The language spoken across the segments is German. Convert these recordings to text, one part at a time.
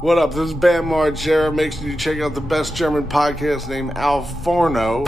What up? This is Bam Margera. Make sure you check out the best German podcast named Al Forno.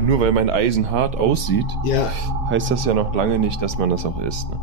Nur weil mein Eisen hart aussieht, Ja, heißt das ja noch lange nicht, dass man das auch isst. Ne?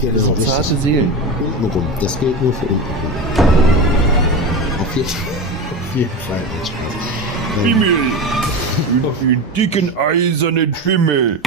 genau. richtig. Zarte Seelen. Untenrum. Das gilt nur für untenrum. Auf jeden Fall. Auf jeden Fall. Über den dicken eisernen Himmel!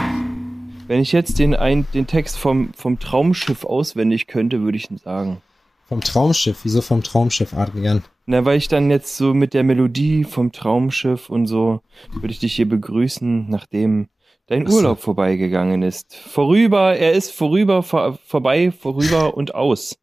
Wenn ich jetzt den, ein, den Text vom, vom Traumschiff auswendig könnte, würde ich sagen. Vom Traumschiff. Wieso vom Traumschiff, Adrian? Na, weil ich dann jetzt so mit der Melodie vom Traumschiff und so würde ich dich hier begrüßen, nachdem dein Ach so. Urlaub vorbeigegangen ist. Vorüber, er ist vorüber, vor, vorbei, vorüber und aus.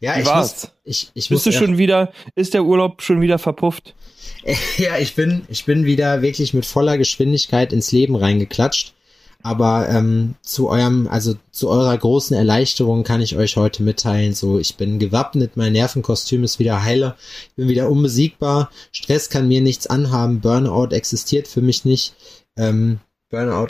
Ja, Wie ich war's? muss, ich, ich Bist muss du schon wieder, ist der Urlaub schon wieder verpufft? Ja, ich bin, ich bin wieder wirklich mit voller Geschwindigkeit ins Leben reingeklatscht. Aber ähm, zu eurem, also zu eurer großen Erleichterung kann ich euch heute mitteilen, so ich bin gewappnet, mein Nervenkostüm ist wieder heile, ich bin wieder unbesiegbar, Stress kann mir nichts anhaben, Burnout existiert für mich nicht. Ähm, Burnout,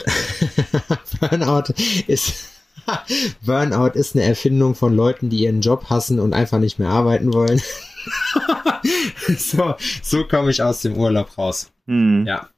Burnout ist Burnout ist eine Erfindung von Leuten, die ihren Job hassen und einfach nicht mehr arbeiten wollen. so, so komme ich aus dem Urlaub raus. Hm. Ja.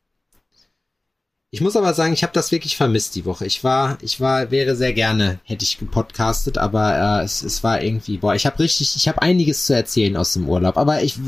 Ich muss aber sagen, ich habe das wirklich vermisst die Woche. Ich war, ich war, wäre sehr gerne, hätte ich gepodcastet, aber äh, es, es war irgendwie, boah, ich habe richtig, ich habe einiges zu erzählen aus dem Urlaub. Aber ich,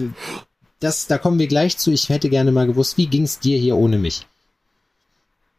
das, da kommen wir gleich zu. Ich hätte gerne mal gewusst, wie ging's dir hier ohne mich?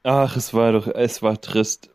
Ach, es war doch, es war trist.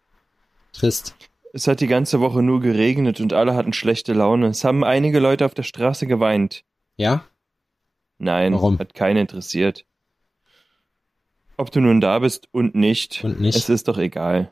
Trist. Es hat die ganze Woche nur geregnet und alle hatten schlechte Laune. Es haben einige Leute auf der Straße geweint. Ja? Nein, Warum? hat keinen interessiert. Ob du nun da bist und nicht, Und nicht? es ist doch egal.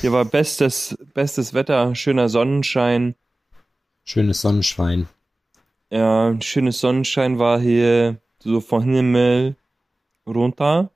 Hier war bestes, bestes Wetter, schöner Sonnenschein. Schönes Sonnenschwein. Ja, schönes Sonnenschein war hier so vom Himmel runter.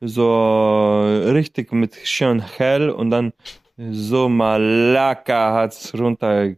So richtig mit schön hell und dann so malaka hat's runter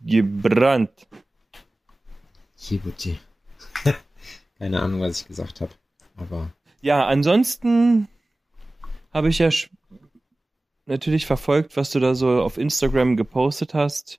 gebrannt. Jibuti. Keine Ahnung, was ich gesagt habe. Aber Ja, ansonsten habe ich ja natürlich verfolgt, was du da so auf Instagram gepostet hast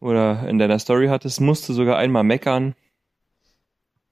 oder in deiner Story hattest. Musste sogar einmal meckern.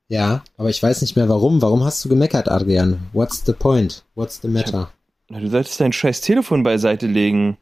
ja, aber ich weiß nicht mehr warum. Warum hast du gemeckert, Adrian? What's the point? What's the matter? Na, Du solltest dein scheiß Telefon beiseite legen.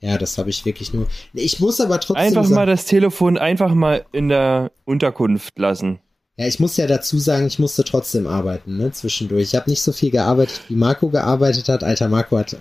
Ja, das habe ich wirklich nur. Ich muss aber trotzdem Einfach mal das Telefon einfach mal in der Unterkunft lassen. Ja, ich muss ja dazu sagen, ich musste trotzdem arbeiten, ne, zwischendurch. Ich habe nicht so viel gearbeitet, wie Marco gearbeitet hat. Alter, Marco hat.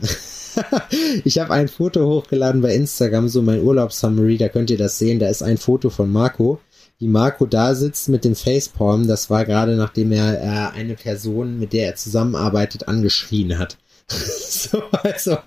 ich habe ein Foto hochgeladen bei Instagram, so mein Urlaubssummary, da könnt ihr das sehen. Da ist ein Foto von Marco, wie Marco da sitzt mit dem Facepalm. Das war gerade nachdem er äh, eine Person, mit der er zusammenarbeitet, angeschrien hat. so, also,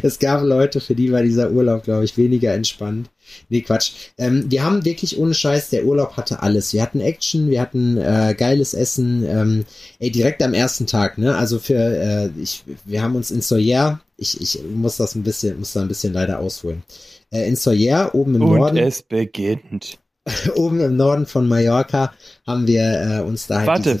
es gab Leute, für die war dieser Urlaub, glaube ich, weniger entspannt. Nee, Quatsch. Ähm, wir haben wirklich ohne Scheiß, der Urlaub hatte alles. Wir hatten Action, wir hatten äh, geiles Essen, ähm, ey, direkt am ersten Tag, ne? Also für, äh, ich, wir haben uns in Soyer, ich, ich muss das ein bisschen, muss da ein bisschen leider ausholen. Äh, in Soyer, oben im Und Norden, es beginnt. oben im Norden von Mallorca, haben wir äh, uns da halt Warte,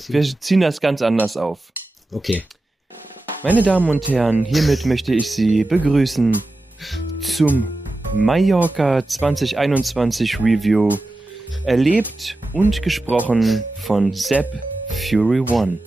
wir ziehen das ganz anders auf. Okay. Meine Damen und Herren, hiermit möchte ich Sie begrüßen zum Mallorca 2021 Review. Erlebt und gesprochen von Sepp Fury One.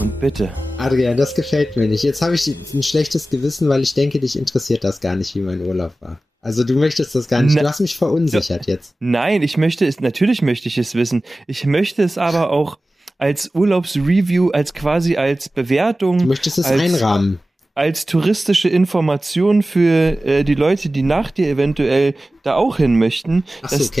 Und bitte, Adrian, das gefällt mir nicht. Jetzt habe ich ein schlechtes Gewissen, weil ich denke, dich interessiert das gar nicht, wie mein Urlaub war. Also du möchtest das gar nicht. Na- du hast mich verunsichert jetzt. nein, ich möchte es, natürlich möchte ich es wissen. Ich möchte es aber auch als Urlaubsreview, als quasi als Bewertung. Du möchtest es als, einrahmen. als touristische Information für äh, die Leute, die nach dir eventuell da auch hin möchten, Ach so, dass die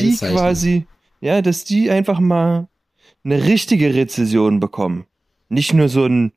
Kennzeichen. quasi, ja, dass die einfach mal eine richtige Rezession bekommen. Nicht nur so ein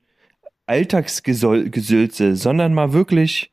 Alltagsgesülze, sondern mal wirklich,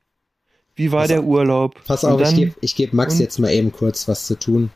wie war Pass der Urlaub? Pass auf, ich dann- gebe ich geb Max jetzt mal eben kurz was zu tun.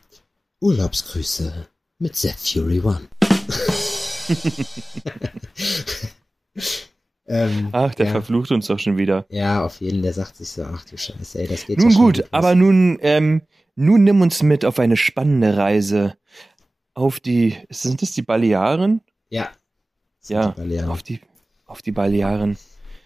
Urlaubsgrüße mit Sepp Fury One. ähm, Ach, der ja. verflucht uns doch schon wieder. ja, auf jeden, der sagt sich so, ach du Scheiße, ey, das geht Nun gut, aber nun, ähm, nun nimm uns mit auf eine spannende Reise auf die, sind das die Balearen? Ja. Ja, die Balearen. auf die, auf die Balearen.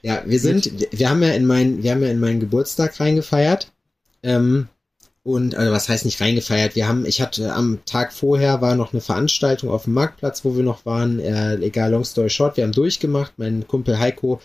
Ja, wir sind, wir haben ja in meinen, wir haben ja in meinen Geburtstag reingefeiert. Ähm, und also was heißt nicht reingefeiert? Wir haben, ich hatte am Tag vorher war noch eine Veranstaltung auf dem Marktplatz, wo wir noch waren. Äh, egal, long story short, wir haben durchgemacht. Mein Kumpel Heiko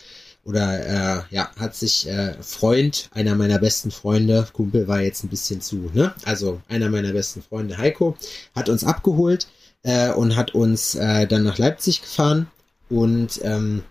oder äh, ja hat sich äh, Freund einer meiner besten Freunde, Kumpel war jetzt ein bisschen zu, ne? Also einer meiner besten Freunde Heiko hat uns abgeholt äh, und hat uns äh, dann nach Leipzig gefahren und ähm,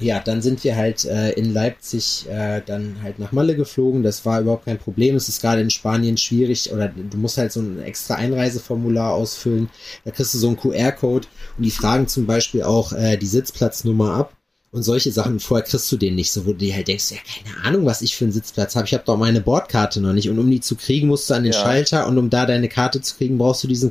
ja, dann sind wir halt äh, in Leipzig äh, dann halt nach Malle geflogen. Das war überhaupt kein Problem. Es ist gerade in Spanien schwierig oder du musst halt so ein extra Einreiseformular ausfüllen. Da kriegst du so einen QR-Code und die fragen zum Beispiel auch äh, die Sitzplatznummer ab und solche Sachen. Vorher kriegst du den nicht so, wo du dir halt denkst, ja, keine Ahnung, was ich für einen Sitzplatz habe. Ich habe doch meine Bordkarte noch nicht. Und um die zu kriegen, musst du an den Ja. Schalter und um da deine Karte zu kriegen, brauchst du diesen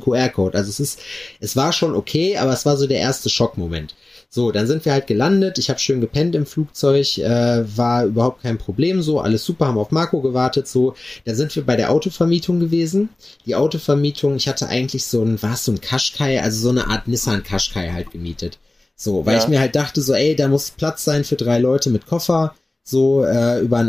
QR-Code. Also es ist, es war schon okay, aber es war so der erste Schockmoment. So, dann sind wir halt gelandet. Ich habe schön gepennt im Flugzeug, äh, war überhaupt kein Problem. So, alles super, haben auf Marco gewartet. So, dann sind wir bei der Autovermietung gewesen. Die Autovermietung, ich hatte eigentlich so ein, war es so ein Qashqai, also so eine Art Nissan Qashqai halt gemietet. So, weil Ja. ich mir halt dachte, so, ey, da muss Platz sein für drei Leute mit Koffer. So, äh, über ein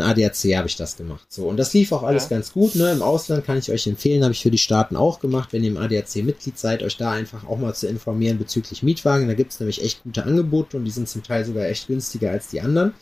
ADAC habe ich das gemacht. So, und das lief auch alles Ja. ganz gut, ne? Im Ausland kann ich euch empfehlen, habe ich für die Staaten auch gemacht, wenn ihr im ADAC Mitglied seid, euch da einfach auch mal zu informieren bezüglich Mietwagen. Da gibt's nämlich echt gute Angebote und die sind zum Teil sogar echt günstiger als die anderen.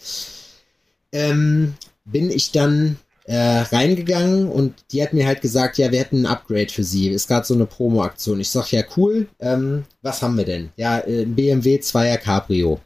Ähm, bin ich dann äh, reingegangen und die hat mir halt gesagt, ja, wir hätten ein Upgrade für sie. Ist gerade so eine Promo-Aktion. Ich sag, ja, cool, ähm, was haben wir denn? Ja, ein BMW 2er Cabrio.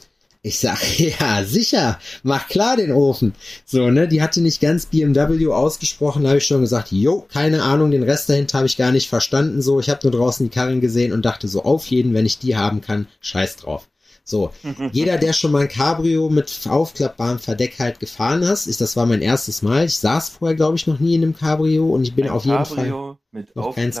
Ich sag, ja, sicher, mach klar den Ofen. So, ne, die hatte nicht ganz BMW ausgesprochen, da habe ich schon gesagt, jo, keine Ahnung, den Rest dahinter habe ich gar nicht verstanden. So, ich habe nur draußen die Karren gesehen und dachte so, auf jeden, wenn ich die haben kann, scheiß drauf. So, jeder, der schon mal ein Cabrio mit aufklappbarem Verdeck halt gefahren hast, ist, das war mein erstes Mal. Ich saß vorher, glaube ich, noch nie in einem Cabrio und ich bin Ein auf jeden Fall. Cabrio mit noch keins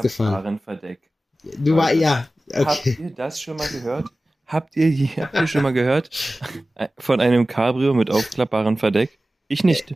gefahren. Verdeck. Du war ja, Habt okay. ihr das schon mal gehört? Habt ihr, je- habt ihr schon mal gehört von einem Cabrio mit aufklappbarem Verdeck? Ich nicht.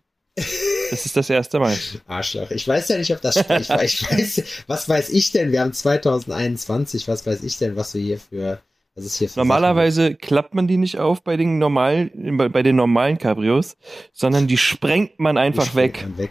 Das ist das erste Mal. Arschloch. Ich weiß ja nicht, ob das stimmt. Ich, weiß- ich weiß, was weiß ich denn? Wir haben 2021. Was weiß ich denn, was wir hier für, was ist hier für Normalerweise klappt man die nicht auf bei den normalen, bei, bei den normalen Cabrios, sondern die sprengt man einfach weg. springt man weg.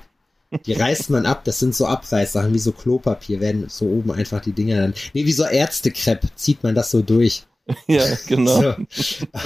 Die reißt man ab. Das sind so Abreißsachen, wie so Klopapier. Werden so oben einfach die Dinger dann, nee, wie so Ärztekrepp zieht man das so durch. Ja, genau. So.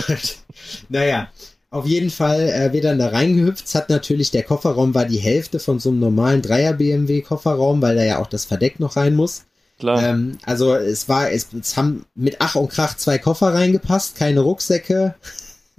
naja, auf jeden Fall, äh, wir dann da reingehüpft. Es hat natürlich, der Kofferraum war die Hälfte von so einem normalen Dreier BMW Kofferraum, weil da ja auch das Verdeck noch rein muss. Klar. Ähm, also es war, es, es haben mit Ach und Krach zwei Koffer reingepasst, keine Rucksäcke,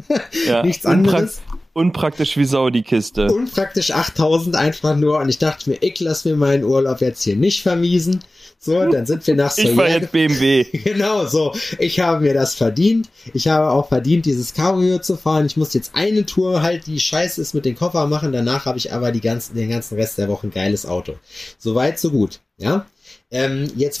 ja. nichts anderes. Unpraktisch wie Sau, die Kiste. Unpraktisch 8000 einfach nur und ich dachte mir, ich lass mir meinen Urlaub jetzt hier nicht vermiesen. So, dann sind wir nach Ich fahr Soyer jetzt BMW. Genau so. Ich habe mir das verdient. Ich habe auch verdient, dieses Cabrio zu fahren. Ich muss jetzt eine Tour halt, die scheiße ist, mit den Koffer machen. Danach habe ich aber die ganzen, den ganzen Rest der Woche ein geiles Auto. Soweit, so gut. Ja. Ähm, jetzt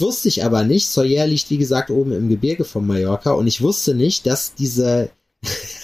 wusste ich aber nicht, Soyer liegt wie gesagt oben im Gebirge von Mallorca und ich wusste nicht, dass diese,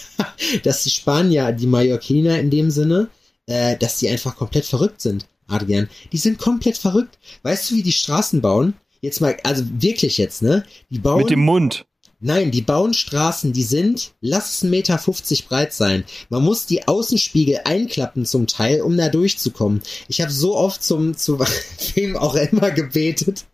dass die Spanier, die Mallorquiner in dem Sinne, äh, dass die einfach komplett verrückt sind. Adrian, die sind komplett verrückt. Weißt du, wie die Straßen bauen? Jetzt mal, also wirklich jetzt, ne? Die bauen. Mit dem Mund. Nein, die bauen Straßen, die sind, lass es 1,50 Meter breit sein. Man muss die Außenspiegel einklappen zum Teil, um da durchzukommen. Ich habe so oft zum, zu wem auch immer gebetet.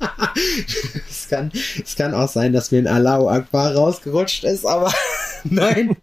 es, kann, es kann auch sein, dass mir ein Allahu Akbar rausgerutscht ist, aber nein.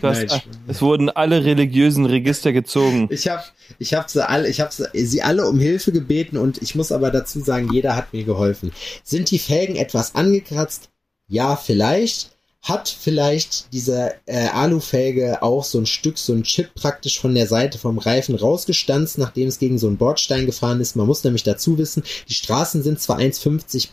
Du hast, Nein, es wurden alle religiösen Register gezogen. Ich habe ich hab sie alle, ich habe sie, sie alle um Hilfe gebeten und ich muss aber dazu sagen, jeder hat mir geholfen. Sind die Felgen etwas angekratzt? Ja, vielleicht. Hat vielleicht diese äh, Alufelge auch so ein Stück, so ein Chip praktisch von der Seite vom Reifen rausgestanzt, nachdem es gegen so einen Bordstein gefahren ist. Man muss nämlich dazu wissen, die Straßen sind zwar 1,50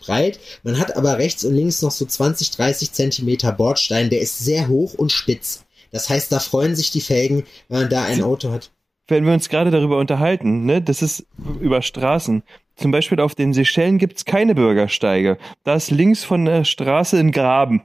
breit, man hat aber rechts und links noch so 20, 30 Zentimeter Bordstein, der ist sehr hoch und spitz. Das heißt, da freuen sich die Felgen, wenn man da ein Auto hat. Wenn wir uns gerade darüber unterhalten, ne, das ist über Straßen. Zum Beispiel auf den Seychellen gibt's keine Bürgersteige. Da ist links von der Straße ein Graben.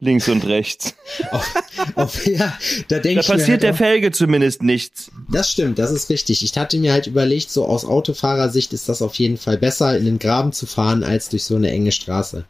Links und rechts. Auf, auf, ja, da denke Da ich mir passiert halt der auch, Felge zumindest nichts. Das stimmt, das ist richtig. Ich hatte mir halt überlegt, so aus Autofahrersicht ist das auf jeden Fall besser, in den Graben zu fahren, als durch so eine enge Straße.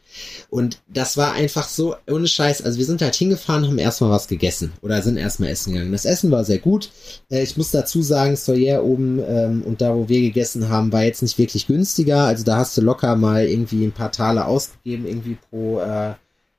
Und das war einfach so, ohne Scheiß, also wir sind halt hingefahren, haben erstmal was gegessen oder sind erstmal essen gegangen. Das Essen war sehr gut. Äh, ich muss dazu sagen, Soyer oben ähm, und da, wo wir gegessen haben, war jetzt nicht wirklich günstiger. Also da hast du locker mal irgendwie ein paar Taler ausgegeben, irgendwie pro, äh,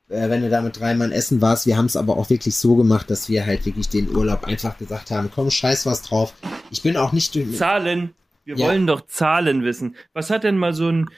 äh, wenn du da mit drei Mann essen warst. Wir haben es aber auch wirklich so gemacht, dass wir halt wirklich den Urlaub einfach gesagt haben, komm, scheiß was drauf. Ich bin auch nicht. Zahlen. Wir Ja. wollen doch Zahlen wissen. Was hat denn mal so ein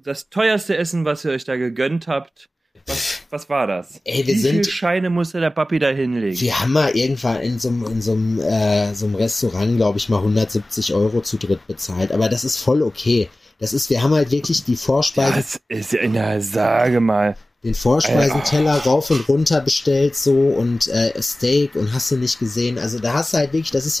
das teuerste Essen, was ihr euch da gegönnt habt? Was, was war das? Ey, wir Wie sind- viele Scheine musste der Papi da hinlegen? Wir haben mal irgendwann in so einem, in so äh, so einem Restaurant, glaube ich, mal 170 Euro zu dritt bezahlt. Aber das ist voll okay. Das ist, wir haben halt wirklich die Vorspeise, Das ist ja, na, sage mal. Den Vorspeisenteller rauf und runter bestellt so und äh, Steak und hast du nicht gesehen. Also da hast du halt wirklich, das ist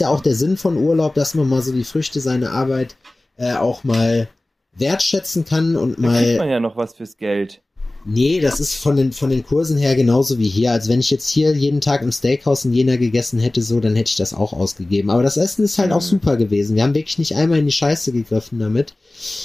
ja auch der Sinn von Urlaub, dass man mal so die Früchte seiner Arbeit äh, auch mal wertschätzen kann und Da kriegt mal man ja noch was fürs Geld. Nee, das ist von den, von den Kursen her genauso wie hier. Also wenn ich jetzt hier jeden Tag im Steakhouse in Jena gegessen hätte, so, dann hätte ich das auch ausgegeben. Aber das Essen ist halt auch super gewesen. Wir haben wirklich nicht einmal in die Scheiße gegriffen damit.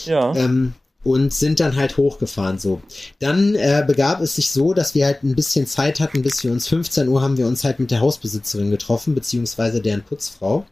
Ja. Ähm, und sind dann halt hochgefahren so. Dann äh, begab es sich so, dass wir halt ein bisschen Zeit hatten, bis wir uns 15 Uhr haben wir uns halt mit der Hausbesitzerin getroffen, beziehungsweise deren Putzfrau.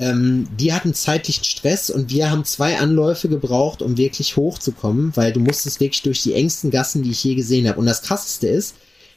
Ähm, die hatten zeitlichen Stress und wir haben zwei Anläufe gebraucht, um wirklich hochzukommen, weil du musstest wirklich durch die engsten Gassen, die ich je gesehen habe. Und das krasseste ist,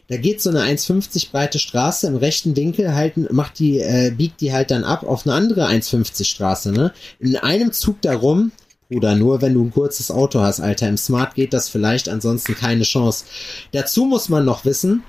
da geht so eine 1,50 breite Straße im rechten Winkel halt, macht die, äh, biegt die halt dann ab auf eine andere 1,50 Straße, ne? In einem Zug darum, Bruder, nur wenn du ein kurzes Auto hast, Alter. Im Smart geht das vielleicht, ansonsten keine Chance. Dazu muss man noch wissen,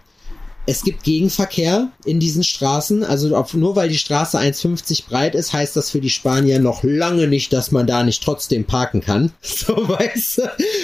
es gibt Gegenverkehr in diesen Straßen. Also ob, nur weil die Straße 1,50 breit ist, heißt das für die Spanier noch lange nicht, dass man da nicht trotzdem parken kann. So, weißt du,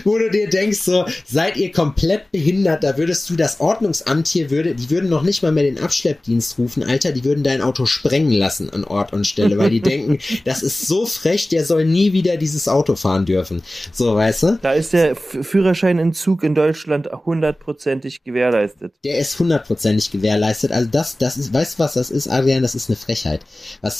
wo du dir denkst, so, seid ihr komplett behindert, da würdest du das Ordnungsamt hier würde, die würden noch nicht mal mehr den Abschleppdienst rufen, Alter, die würden dein Auto sprengen lassen an Ort und Stelle, weil die denken, das ist so frech, der soll nie wieder dieses Auto fahren dürfen. So, weißt du? Da ist der Führerscheinentzug in Deutschland hundertprozentig gewährleistet. Der ist hundertprozentig gewährleistet. Also das, das ist, weißt du was das ist, Adrian? Das ist eine Frechheit, was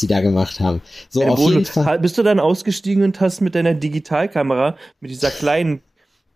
die da gemacht haben. So, Deine auf jeden Fall. Ha- Bist du dann ausgestiegen und hast mit deiner Digitalkamera, mit dieser kleinen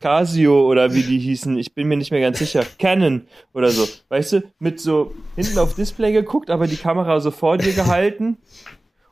Casio oder wie die hießen, ich bin mir nicht mehr ganz sicher, Canon oder so, weißt du, mit so hinten auf Display geguckt, aber die Kamera so vor dir gehalten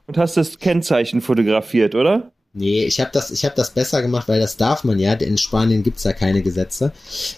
und hast das Kennzeichen fotografiert, oder? Nee, ich habe das, ich habe das besser gemacht, weil das darf man ja. denn In Spanien gibt's ja keine Gesetze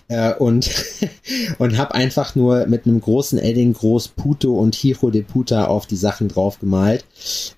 äh, und und habe einfach nur mit einem großen Edding groß Puto und Hijo de Puta auf die Sachen drauf gemalt.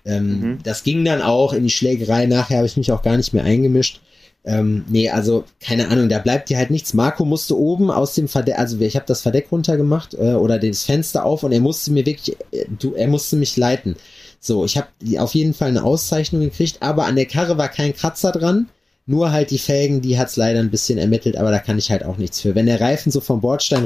Ähm, Mhm. Das ging dann auch in die Schlägerei. Nachher habe ich mich auch gar nicht mehr eingemischt. Ähm, nee, also keine Ahnung, da bleibt dir halt nichts. Marco musste oben aus dem Verdeck, also ich habe das Verdeck runtergemacht äh, oder das Fenster auf und er musste mir wirklich, äh, du, er musste mich leiten. So, ich habe auf jeden Fall eine Auszeichnung gekriegt, aber an der Karre war kein Kratzer dran. Nur halt die Felgen, die hat's leider ein bisschen ermittelt, aber da kann ich halt auch nichts für. Wenn der Reifen so vom Bordstein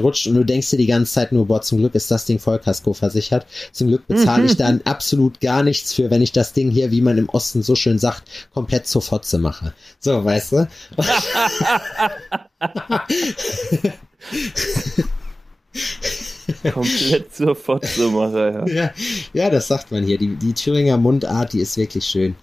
rutscht und du denkst dir die ganze Zeit nur, boah, zum Glück ist das Ding Vollkasko versichert. Zum Glück bezahle ich dann absolut gar nichts für, wenn ich das Ding hier, wie man im Osten so schön sagt, komplett zur Fotze mache. So, weißt du? Komplett zur Fotzemacher, ja. Ja, ja, das sagt man hier. Die, die Thüringer Mundart, die ist wirklich schön.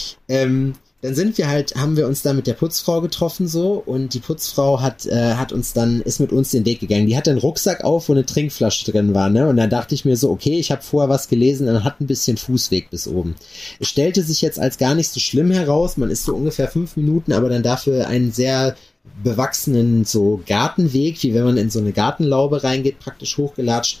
Ähm, dann sind wir halt, haben wir uns da mit der Putzfrau getroffen so und die Putzfrau hat, äh, hat uns dann, ist mit uns den Weg gegangen. Die hatte einen Rucksack auf, wo eine Trinkflasche drin war, ne? Und dann dachte ich mir so, okay, ich habe vorher was gelesen und hat ein bisschen Fußweg bis oben. Es stellte sich jetzt als gar nicht so schlimm heraus. Man ist so ungefähr fünf Minuten, aber dann dafür einen sehr bewachsenen so Gartenweg, wie wenn man in so eine Gartenlaube reingeht, praktisch hochgelatscht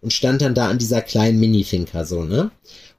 und stand dann da an dieser kleinen Mini-Finca so, ne?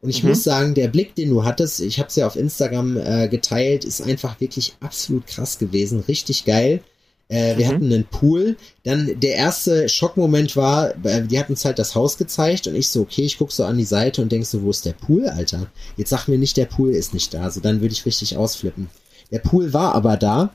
Und ich Mhm. muss sagen, der Blick, den du hattest, ich habe es ja auf Instagram äh, geteilt, ist einfach wirklich absolut krass gewesen, richtig geil. Äh, wir Mhm. hatten einen Pool. Dann der erste Schockmoment war, äh, die hatten uns halt das Haus gezeigt und ich so, okay, ich guck so an die Seite und denk so, wo ist der Pool, Alter? Jetzt sag mir nicht, der Pool ist nicht da. So, dann würde ich richtig ausflippen. Der Pool war aber da.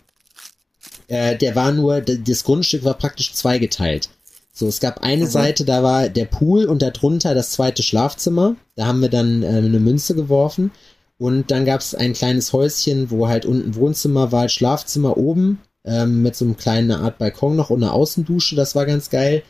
Äh, der war nur, das Grundstück war praktisch zweigeteilt. So, es gab eine Mhm. Seite, da war der Pool und darunter das zweite Schlafzimmer. Da haben wir dann äh, eine Münze geworfen. Und dann gab es ein kleines Häuschen, wo halt unten Wohnzimmer war, Schlafzimmer oben, ähm, mit so einem kleinen Art Balkon noch und einer Außendusche. Das war ganz geil.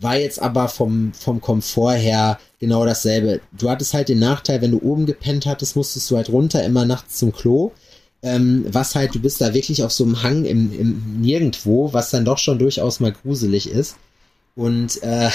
war jetzt aber vom, vom Komfort her genau dasselbe. Du hattest halt den Nachteil, wenn du oben gepennt hattest, musstest du halt runter immer nachts zum Klo. Ähm, was halt, du bist da wirklich auf so einem Hang im, im Nirgendwo, was dann doch schon durchaus mal gruselig ist. Und äh,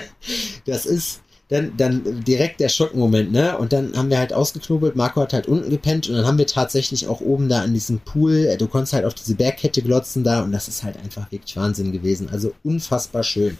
das ist dann, dann direkt der Schockmoment, ne? Und dann haben wir halt ausgeknobelt, Marco hat halt unten gepennt und dann haben wir tatsächlich auch oben da an diesem Pool, äh, du konntest halt auf diese Bergkette glotzen da und das ist halt einfach wirklich Wahnsinn gewesen. Also unfassbar schön.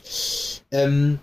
Ähm,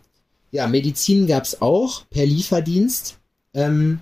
ja, Medizin gab's auch per Lieferdienst. Ähm,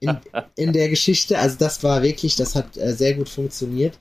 in, in der Geschichte. Also das war wirklich, das hat äh, sehr gut funktioniert.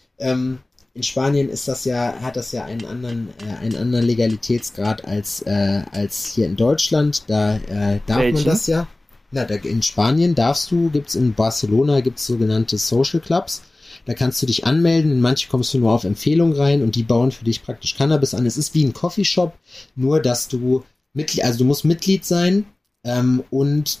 Ähm, in Spanien ist das ja, hat das ja einen anderen, äh, einen anderen Legalitätsgrad als, äh, als hier in Deutschland. Da äh, darf Welchen? man das ja. Na, da, in Spanien darfst du, gibt's in Barcelona gibt's sogenannte Social Clubs. Da kannst du dich anmelden, in manche kommst du nur auf Empfehlung rein und die bauen für dich praktisch Cannabis an. Es ist wie ein Coffeeshop, nur dass du Mitglied, also du musst Mitglied sein ähm, und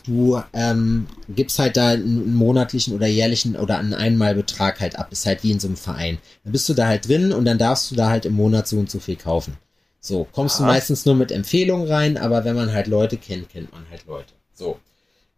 du ähm, gibst halt da einen monatlichen oder jährlichen oder einen Einmalbetrag halt ab. Ist halt wie in so einem Verein. Dann bist du da halt drin und dann darfst du da halt im Monat so und so viel kaufen. So, kommst du Aha. meistens nur mit Empfehlung rein, aber wenn man halt Leute kennt, kennt man halt Leute. So.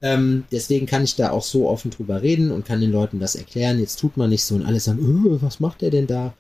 Ähm, deswegen kann ich da auch so offen drüber reden und kann den Leuten das erklären. Jetzt tut man nicht so und alle sagen, "Äh, was macht der denn da?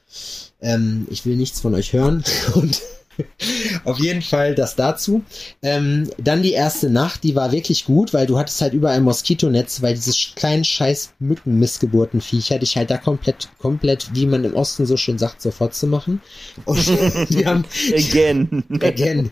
Ähm, ich will nichts von euch hören und auf jeden Fall das dazu. Ähm, dann die erste Nacht, die war wirklich gut, weil du hattest halt überall Moskitonetz, weil diese sch- kleinen scheiß Mücken-Missgeburtenviecher dich halt da komplett, komplett, wie man im Osten so schön sagt, sofort zu machen. Und die haben, Again. again,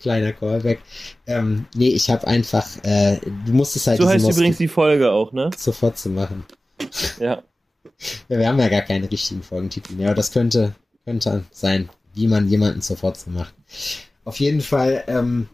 kleiner Callback. Ähm, nee, ich habe einfach, äh, du musstest halt So heißt Moski- übrigens die Folge auch, ne? sofort zu machen. Ja. Ja, wir haben ja gar keine richtigen Folgentitel mehr, aber das könnte, könnte sein, wie man jemanden sofort so macht. Auf jeden Fall ähm,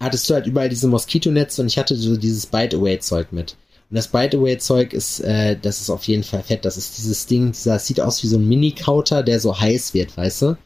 hattest du halt überall diese Moskitonetze und ich hatte so dieses Bite-Away-Zeug mit. Und das Bite-Away-Zeug ist, äh, das ist auf jeden Fall fett. Das ist dieses Ding, dieser das sieht aus wie so ein Mini-Kauter, der so heiß wird, weißt du?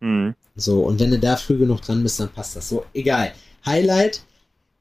Hm. So, und wenn du da früh genug dran bist, dann passt das so. Egal. Highlight,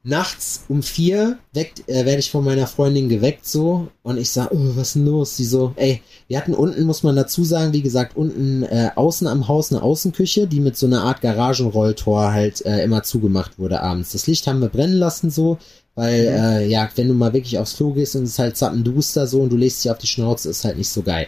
nachts um vier weckt, äh, werde ich von meiner Freundin geweckt so und ich sag, oh, was ist denn los? Sie so, ey, wir hatten unten, muss man dazu sagen, wie gesagt, unten äh, außen am Haus eine Außenküche, die mit so einer Art Garagenrolltor halt äh, immer zugemacht wurde abends. Das Licht haben wir brennen lassen so, weil, äh, ja, wenn du mal wirklich aufs Klo gehst und es ist halt zappenduster so und du legst dich auf die Schnauze, ist halt nicht so geil.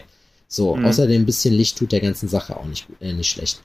So, Mhm. außerdem ein bisschen Licht tut der ganzen Sache auch nicht, gut- äh, nicht schlecht.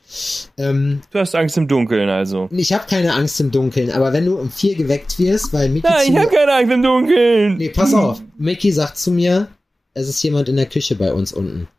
Ähm, Du hast Angst im Dunkeln, also. ich habe keine Angst im Dunkeln, aber wenn du um vier geweckt wirst, weil Mickey Nein, ich mir, hab keine Angst im Dunkeln. Nee, pass auf. Mickey sagt zu mir, es ist jemand in der Küche bei uns unten.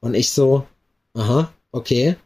Und ich so, aha, okay.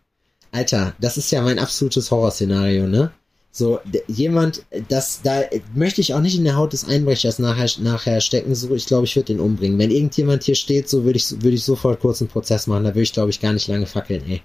Alter, das ist ja mein absolutes Horrorszenario, ne? So, jemand, das, da möchte ich auch nicht in der Haut des Einbrechers nachher, nachher stecken, so, ich glaube, ich würde den umbringen. Wenn irgendjemand hier steht, so würde ich, würde ich sofort kurz einen Prozess machen, da würde ich, glaube ich, gar nicht lange fackeln, ey.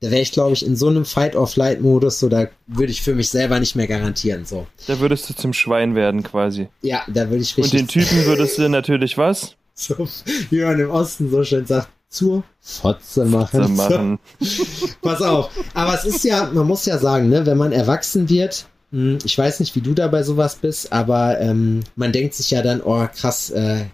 Da wäre ich, glaube ich, in so einem Fight-or-Flight-Modus, so, da würde ich für mich selber nicht mehr garantieren, so. Da würdest du zum Schwein werden, quasi. Ja, da würde ich Und richtig den Typen würdest du natürlich was? so, wie man im Osten so schön sagt, zur Fotze machen. Zu machen. Pass auf. Aber es ist ja, man muss ja sagen, ne, wenn man erwachsen wird, mh, ich weiß nicht, wie du da bei sowas bist, aber ähm, man denkt sich ja dann, oh krass, äh,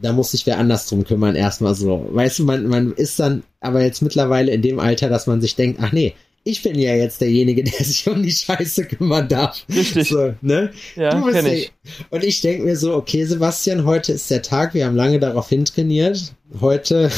da muss sich wer anders drum kümmern, erstmal so. Weißt du, man, man ist dann aber jetzt mittlerweile in dem Alter, dass man sich denkt, ach nee, ich bin ja jetzt derjenige, der sich um die Scheiße kümmern darf. Richtig. So, ne? Ja, Du bist ich. Und ich denke mir so, okay, Sebastian, heute ist der Tag, wir haben lange darauf hintrainiert. Heute,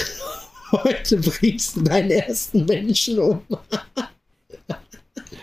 heute bringst du deinen ersten Menschen um.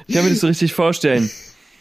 Ich kann mir das so richtig vorstellen.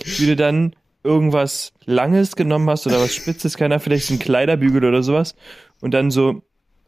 Wie du dann irgendwas Langes genommen hast oder was Spitzes, keiner, vielleicht ein Kleiderbügel oder sowas. Und dann so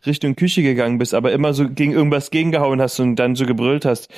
Richtung Küche gegangen bist, aber immer so gegen irgendwas gegengehauen hast und dann so gebrüllt hast.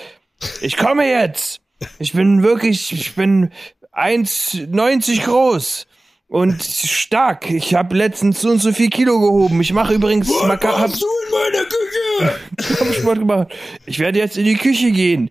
Ich komme jetzt! Ich bin wirklich, ich bin 1,90 groß und stark. Ich habe letztens so und so viel Kilo gehoben. Ich mache übrigens, Maka hab, du in meiner Küche? Hab Sport gemacht. Ich werde jetzt in die Küche gehen.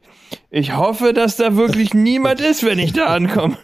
Ich hoffe, dass da wirklich niemand ist, wenn ich da ankomme.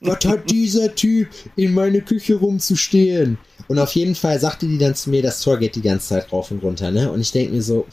Was hat dieser Typ in meine Küche rumzustehen? Und auf jeden Fall sagte die dann zu mir, das Tor geht die ganze Zeit rauf und runter, ne? Und ich denke mir so,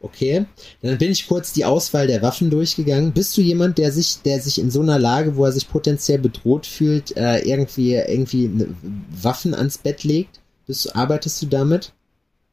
okay. Dann bin ich kurz die Auswahl der Waffen durchgegangen. Bist du jemand, der sich, der sich in so einer Lage, wo er sich potenziell bedroht fühlt, äh, irgendwie, irgendwie ne, Waffen ans Bett legt? Bist, arbeitest du damit?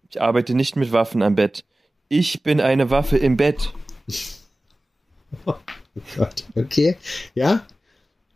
Ich arbeite nicht mit Waffen am Bett. Ich bin eine Waffe im Bett. Oh Gott, okay. Ja.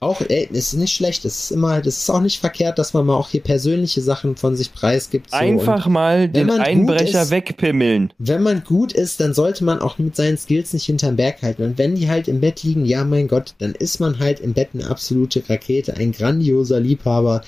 Auch, ey, es ist nicht schlecht. Es ist immer, es ist auch nicht verkehrt, dass man mal auch hier persönliche Sachen von sich preisgibt. So. Einfach Und mal den Einbrecher ist- wegpimmeln. wenn man gut ist, dann sollte man auch mit seinen Skills nicht hinterm Berg halten. Und wenn die halt im Bett liegen, ja mein Gott, dann ist man halt im Bett eine absolute Rakete, ein grandioser Liebhaber.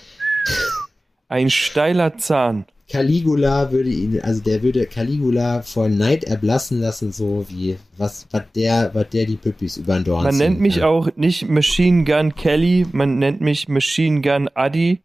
Ein steiler Zahn. Caligula würde ihn, also der würde Caligula vor Neid erblassen lassen, so wie was, was der, was der die Püppis über den Dorn Man nennt mich kann. auch nicht Machine Gun Kelly, man nennt mich Machine Gun Addy,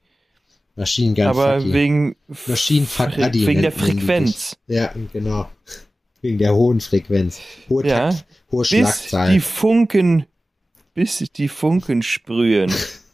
Machine Gun aber Fucky. wegen, Machine Fuck Addy wegen der Frequenz. Ja, genau. Wegen der hohen Frequenz. Hohe Ja. Takt, hohe Bis Schlagzahlen. die Funken, bis die Funken sprühen.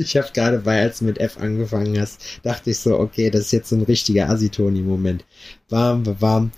Ich habe gerade bei, als du mit F angefangen hast, dachte ich so, okay, das ist jetzt so ein richtiger Asitoni-Moment. Warm, warm.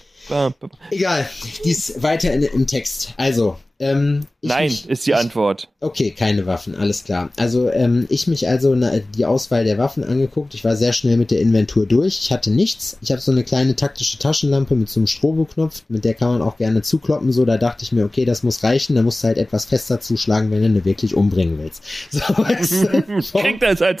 Bam, bam. Egal, dies weiter in, im Text. Also, ähm, Nein, mich, ist die ich, Antwort. Okay, keine Waffen, alles klar. Also, ähm, ich mich also na, die Auswahl der Waffen angeguckt. Ich war sehr schnell mit der Inventur durch. Ich hatte nichts. Ich habe so eine kleine taktische Taschenlampe mit so einem Stroboknopf, mit der kann man auch gerne zukloppen. So, da dachte ich mir, okay, das muss reichen. Da musst du halt etwas fester zuschlagen, wenn du eine wirklich umbringen willst. So, weißt du? Kriegt das halt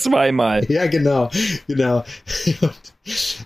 zweimal. Ja, genau, genau. Und,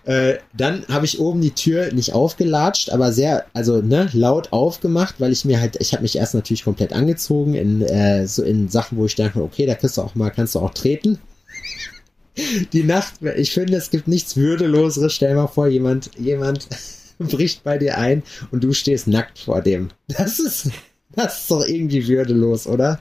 äh, dann habe ich oben die Tür nicht aufgelatscht, aber sehr, also ne, laut aufgemacht, weil ich mir halt, ich habe mich erst natürlich komplett angezogen in äh, so in Sachen, wo ich dachte, okay, da kriegst du auch mal, kannst du auch treten. Die Nacht, ich finde, es gibt nichts würdeloseres. Stell mal vor, jemand, jemand bricht bei dir ein und du stehst nackt vor dem. Das ist, das ist doch irgendwie würdelos, oder?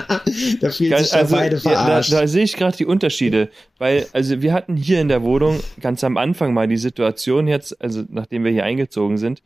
da fühlen sich ja beide ja, da, verarscht. da sehe ich gerade die Unterschiede, weil also wir hatten hier in der Wohnung ganz am Anfang mal die Situation jetzt, also nachdem wir hier eingezogen sind,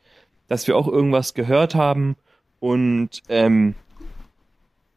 dass wir auch irgendwas gehört haben und ähm,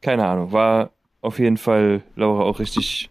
keine Ahnung, war auf jeden Fall Laura auch richtig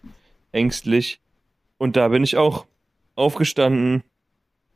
ängstlich und da bin ich auch aufgestanden,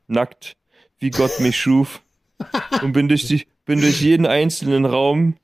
nackt, wie Gott mich schuf und bin durch die bin durch jeden einzelnen Raum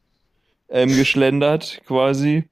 ähm, geschlendert, quasi.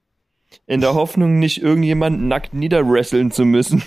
In der Hoffnung, nicht irgendjemanden nackt niederwresteln zu müssen.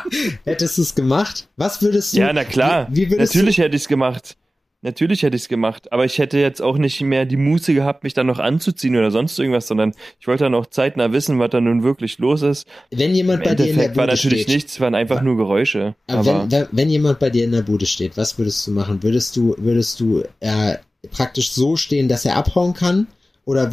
Hättest du es gemacht? Was würdest du? Ja, na klar. Wie, wie Natürlich hätte ich es gemacht. Natürlich hätte ich es gemacht. Aber ich hätte jetzt auch nicht mehr die Muße gehabt, mich dann noch anzuziehen oder sonst irgendwas, sondern ich wollte dann auch zeitnah wissen, was da nun wirklich los ist. du, wenn jemand Im bei dir in der Endeffekt war Bude natürlich steht, nichts, waren einfach nur Geräusche. aber Aber wenn, wenn, wenn jemand bei dir in der Bude steht, was würdest du machen? Würdest du, würdest du äh, praktisch so stehen, dass er abhauen kann, oder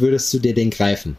würdest du dir den greifen?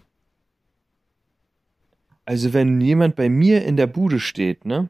Also wenn jemand bei mir in der Bude steht, ne?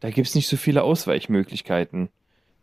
Da gibt's nicht so viele Ausweichmöglichkeiten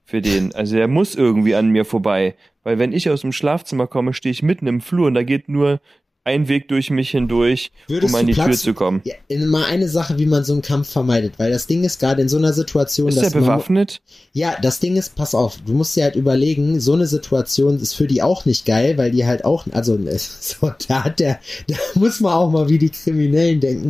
für den. Also er muss irgendwie an mir vorbei. Weil wenn ich aus dem Schlafzimmer komme, stehe ich mitten im Flur und da geht nur ein Weg durch mich hindurch, Würdest um an die Tür Platz- zu kommen. Ja, mal eine Sache, wie man so einen Kampf vermeidet, weil das Ding ist gerade in so einer Situation, Ist der dass man, bewaffnet? Ja, das Ding ist, pass auf, du musst dir halt überlegen, so eine Situation ist für die auch nicht geil, weil die halt auch, also so, da hat der, da muss man auch mal wie die Kriminellen denken,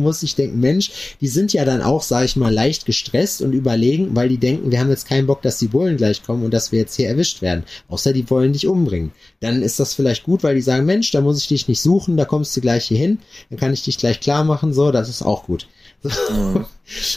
muss ich denken, Mensch, die sind ja dann auch, sag ich mal, leicht gestresst und überlegen, weil die denken, wir haben jetzt keinen Bock, dass die Bullen gleich kommen und dass wir jetzt hier erwischt werden. Außer die wollen dich umbringen. Dann ist das vielleicht gut, weil die sagen, Mensch, da muss ich dich nicht suchen, da kommst du gleich hier hin, dann kann ich dich gleich klar machen, so, das ist auch gut.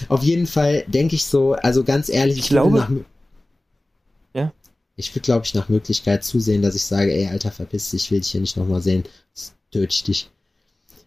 Auf jeden Fall denke ich so, also ganz ehrlich, Ich würde glaube- nach, Ja. ich würde, glaube ich, nach Möglichkeit zusehen, dass ich sage, ey, Alter, verpiss dich, ich will dich hier nicht nochmal sehen, Jetzt töte ich dich.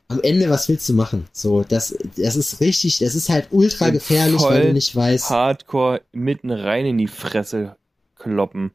Am Ende, was willst du machen? So, das, das ist richtig, das ist halt ultra gefährlich, weil du nicht weißt. Hardcore mitten rein in die Fresse kloppen.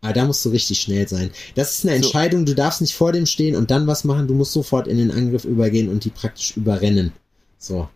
Aber da musst du richtig schnell sein. Das ist eine. Entscheidung, du darfst nicht vor dem stehen und dann was machen, du musst sofort in den Angriff übergehen und die praktisch überrennen. So.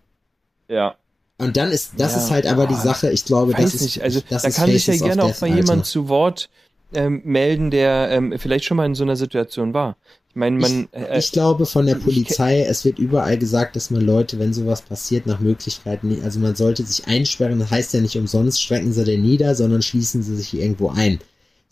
Ja. Und dann ist, das Ja, ist halt aber die boah, Sache, ich glaube, Weiß das ist, nicht, also das da ist kann sich ja gerne auch mal jemand zu Wort ähm, melden, der ähm, vielleicht schon mal in so einer Situation war. Ich meine, man äh, Ich glaube von der ich- Polizei, es wird überall gesagt, dass man Leute, wenn sowas passiert, nach Möglichkeiten, nicht- also man sollte sich einsperren, das heißt ja nicht umsonst, strecken sie den nieder, sondern schließen sie sich irgendwo ein.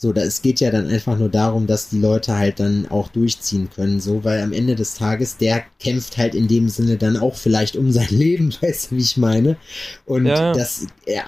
So, da, es geht ja dann einfach nur darum, dass die Leute halt dann auch durchziehen können, so, weil am Ende des Tages, der kämpft halt in dem Sinne dann auch vielleicht um sein Leben, weißt du, wie ich meine? Und Ja. das, er,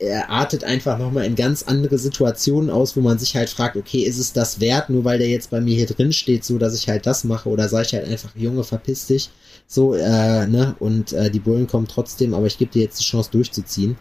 er artet einfach nochmal in ganz andere Situationen aus, wo man sich halt fragt, okay, ist es das wert, nur weil der jetzt bei mir hier drin steht, so, dass ich halt das mache, oder sage ich halt einfach, Junge, verpiss dich, so, äh, ne, und äh, die Bullen kommen trotzdem, aber ich gebe dir jetzt die Chance durchzuziehen.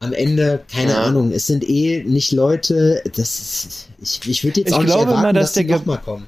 Am Ende, keine Ja. Ahnung, es sind eh nicht Leute, das ist, ich, ich würde jetzt Ich auch nicht glaube erwarten, mal, dass dass die der nochmal kommen.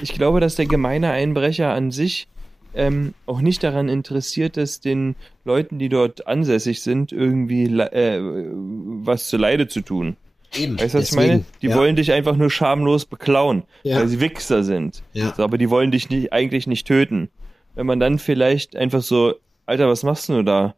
Ich glaube, dass der gemeine Einbrecher an sich ähm, auch nicht daran interessiert ist, den Leuten, die dort ansässig sind, irgendwie äh, was zu Leide zu tun. Eben, Weißt du, was ich deswegen, meine? Die ja, wollen dich einfach nur schamlos beklauen, Ja. weil sie Wichser sind. Ja. So, aber die wollen dich nicht, eigentlich nicht töten. Wenn man dann vielleicht einfach so, Alter, was machst du da?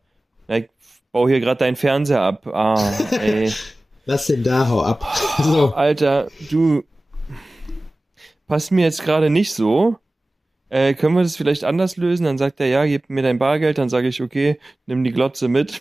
Baue hier gerade deinen Fernseher ab. Ah, ey. Lass den da, hau ab. So, Alter, du passt mir jetzt gerade nicht so. Äh, können wir das vielleicht anders lösen? Dann sagt er, ja, gib mir dein Bargeld. Dann sage ich, okay, nimm die Glotze mit.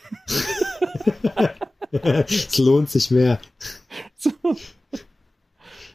es lohnt sich mehr.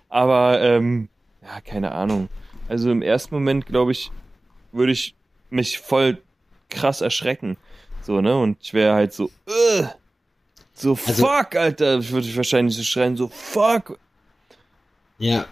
Aber, ähm, ja, keine Ahnung. Also im ersten Moment, glaube ich, würde ich mich voll krass erschrecken. So, ne? Und ich wäre halt so, äh, so, Also- fuck, Alter. Ich würde wahrscheinlich so schreien, so, fuck. Ja.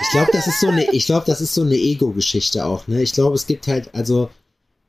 Ich glaube, das ist so eine, ich glaube, das ist so eine Ego-Geschichte auch, ne? Ich glaube, es gibt halt, also,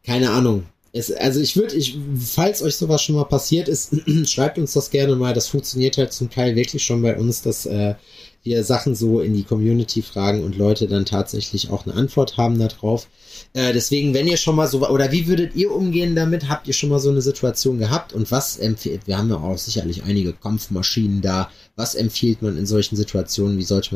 keine Ahnung. Es, also ich würde, ich, falls euch sowas schon mal passiert ist, schreibt uns das gerne mal. Das funktioniert halt zum Teil wirklich schon bei uns, dass äh, wir Sachen so in die Community fragen und Leute dann tatsächlich auch eine Antwort haben darauf. Äh, deswegen, wenn ihr schon mal so, oder wie würdet ihr umgehen damit? Habt ihr schon mal so eine Situation gehabt? Und was empfiehlt, wir haben ja auch sicherlich einige Kampfmaschinen da. Was empfiehlt man in solchen Situationen? Wie sollte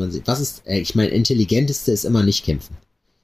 man sie, was ist, äh, ich meine, intelligenteste ist immer nicht kämpfen.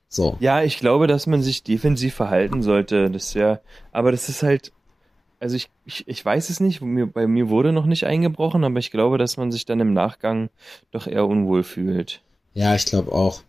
So. Ja, ich glaube, dass man sich defensiv verhalten sollte. Das ja, aber das ist halt, also ich, ich, ich weiß es nicht, mir, bei mir wurde noch nicht eingebrochen, aber ich glaube, dass man sich dann im Nachgang doch eher unwohl fühlt. Ja, ich glaube auch.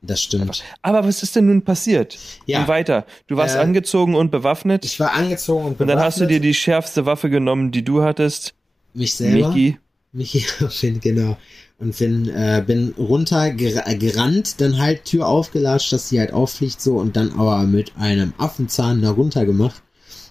Das stimmt. Aber was ist denn nun passiert? Ja. Und weiter. Du warst Äh, angezogen und bewaffnet Ich war angezogen und und dann hast du dir bewaffnet. die schärfste Waffe genommen, die du hattest, mich selber. Mickey. Michi, Finn, genau. Und Finn, äh, bin runter ger äh, gerannt, dann halt Tür aufgelatscht, dass sie halt auffliegt, so, und dann aber mit einem Affenzahn da runter gemacht,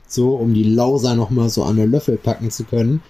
so, um die Lauser nochmal so an der Löffel packen zu können.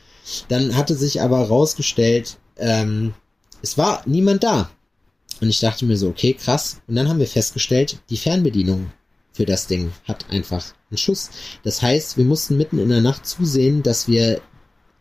Dann hatte sich aber rausgestellt, ähm, es war niemand da. Und ich dachte mir so, okay, krass. Und dann haben wir festgestellt, die Fernbedienung für das Ding hat einfach einen Schuss. Das heißt, wir mussten mitten in der Nacht zusehen, dass wir,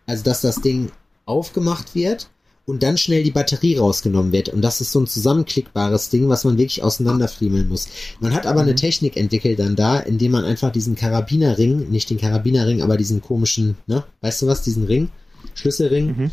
also dass das Ding aufgemacht wird und dann schnell die Batterie rausgenommen wird. Und das ist so ein zusammenklickbares Ding, was man wirklich auseinanderfriemeln muss. Man hat aber eine Technik entwickelt dann da, indem man einfach diesen Karabinerring, nicht den Karabinerring, aber diesen komischen, ne, weißt du was, diesen Ring, Schlüsselring, Mhm.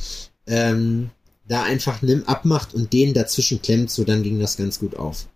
ähm, da einfach nimm, abmacht und den dazwischen klemmt, so dann ging das ganz gut auf.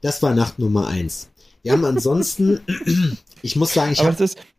Das war Nacht Nummer eins. Wir haben ansonsten, ich muss sagen, ich habe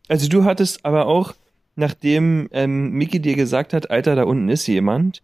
also du hattest aber auch, nachdem ähm, Mickey dir gesagt hat, Alter, da unten ist jemand,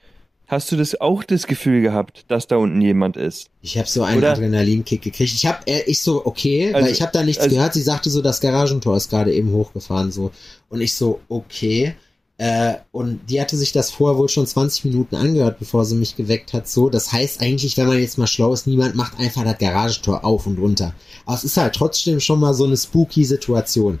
hast du das auch das Gefühl gehabt, dass da unten jemand ist? Ich habe so einen Oder- Adrenalinkick gekriegt. Ich habe, äh, ich so, okay, Also- weil ich habe da nichts also- gehört. Sie sagte so, das Garagentor ist gerade eben hochgefahren so. Und ich so, okay. Äh, und die hatte sich das vorher wohl schon 20 Minuten angehört, bevor sie mich geweckt hat. So, das heißt eigentlich, wenn man jetzt mal schlau ist, niemand macht einfach das Garagentor auf und runter. Aber es ist halt trotzdem schon mal so eine spooky Situation.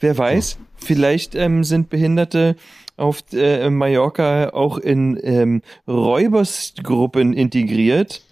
Wer weiß, vielleicht ähm, sind Behinderte auf äh, Mallorca auch in ähm, Räubersgruppen integriert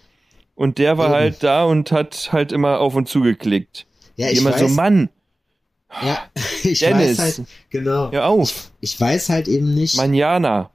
und der war Eben. halt da und hat halt immer auf und zu geklickt. Ja, ich Immer weiß, so, Mann, ja, ich Dennis. weiß halt, genau. hör auf, Ich weiß halt eben nicht. Manjana.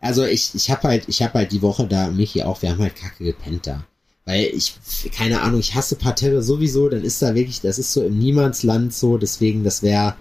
Also ich, ich habe halt, ich habe halt die Woche da, Michi auch, wir haben halt kacke gepennt da. Weil ich, keine Ahnung, ich hasse Parterre sowieso, dann ist da wirklich, das ist so im Niemandsland so, deswegen, das wäre,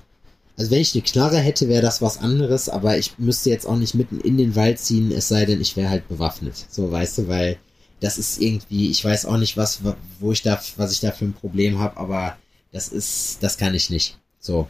also wenn ich eine Knarre hätte, wäre das was anderes, aber ich müsste jetzt auch nicht mitten in den Wald ziehen, es sei denn, ich wäre halt bewaffnet. So, weißt du, weil das ist irgendwie, ich weiß auch nicht, was, wo ich da, was ich da für ein Problem habe, aber das ist, das kann ich nicht. So.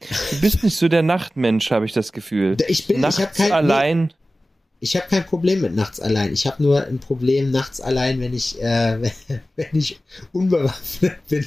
Du bist nicht so der Nachtmensch, habe ich das Gefühl. Ich bin, Nachts ich habe kein, allein. Ich habe kein Problem mit nachts allein. Ich habe nur ein Problem nachts allein, wenn ich, äh, wenn ich unbewaffnet bin.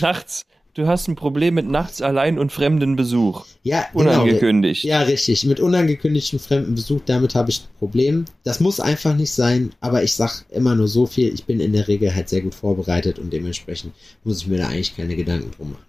Nachts. Du hast ein Problem mit nachts allein und fremden Besuch. Ja, genau. Unangekündigt. Ja, richtig. Mit unangekündigtem fremden Besuch, damit habe ich ein Problem. Das muss einfach nicht sein, aber ich sag immer nur so viel. Ich bin in der Regel halt sehr gut vorbereitet und dementsprechend muss ich mir da eigentlich keine Gedanken drum machen.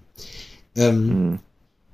Ähm, Hm.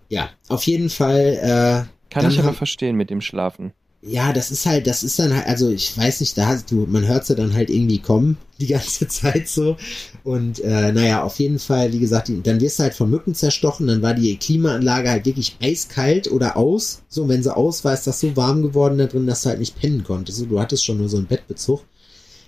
Ja, auf jeden Fall. Äh, Kann ich aber verstehen mit dem Schlafen. Ja, das ist halt, das ist dann halt, also ich weiß nicht, da hast du, man hört sie dann halt irgendwie kommen, die ganze Zeit so. Und äh, naja, auf jeden Fall, wie gesagt, die, dann wirst du halt von Mücken zerstochen, dann war die Klimaanlage halt wirklich eiskalt oder aus. So, wenn sie aus war, ist das so warm geworden da drin, dass du halt nicht pennen konntest. Du hattest schon nur so einen Bettbezug.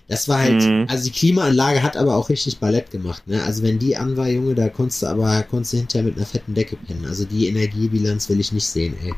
Das war halt, Mhm. also die Klimaanlage hat aber auch richtig Ballett gemacht, ne? Also wenn die an war, Junge, da konntest du aber, konntest du hinterher mit einer fetten Decke pennen. Also die Energiebilanz will ich nicht sehen, ey.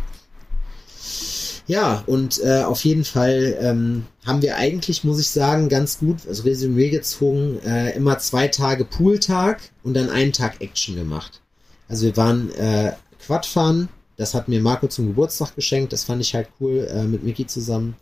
Ja, und äh, auf jeden Fall ähm, haben wir eigentlich, muss ich sagen, ganz gut, also Resümee gezogen, äh, immer zwei Tage Pooltag und dann einen Tag Action gemacht. Also wir waren äh, Quadfahren, das hat mir Marco zum Geburtstag geschenkt, das fand ich halt cool äh, mit Mickey zusammen.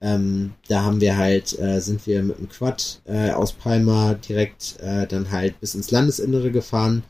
Ähm, da haben wir halt, äh, sind wir mit dem Quad äh, aus Palma direkt äh, dann halt bis ins Landesinnere gefahren,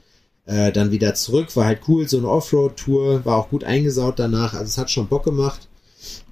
äh, dann wieder zurück, war halt cool, so eine Offroad-Tour, war auch gut eingesaut danach, also es hat schon Bock gemacht.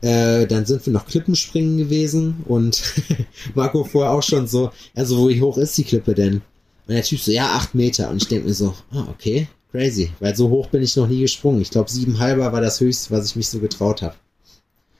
Äh, dann sind wir noch Klippenspringen gewesen und Marco vorher auch schon so, also wie hoch ist die Klippe denn? Und der Typ so, ja, acht Meter. Und ich denke mir so, ah, okay, crazy. Weil so hoch bin ich noch nie gesprungen. Ich glaube, sieben halber war das höchste, was ich mich so getraut habe.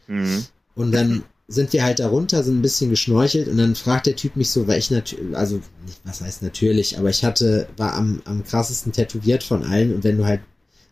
Mhm. Und dann sind wir halt da runter, sind ein bisschen geschnorchelt und dann fragt der Typ mich so, weil ich natürlich, also, nicht, was heißt natürlich, aber ich hatte, war am, am krassesten tätowiert von allen und wenn du halt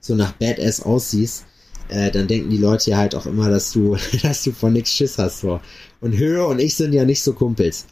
so nach Badass aussiehst, äh, dann denken die Leute ja halt auch immer, dass du, dass du von nix Schiss hast, so. Und Höhe und ich sind ja nicht so Kumpels.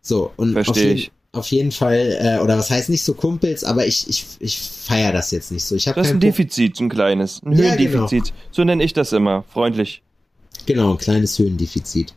So, und auf, jeden, auf jeden Fall, äh, oder was heißt nicht so Kumpels, aber ich, ich, ich feier das jetzt nicht so. Ich Das ist ein Pro- Defizit, ein kleines. Ein Ja, Höhendefizit. So nenne ich das immer. Freundlich. Genau, ein kleines Höhendefizit.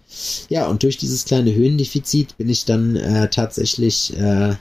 Ja, und durch dieses kleine Höhendefizit bin ich dann äh, tatsächlich, äh,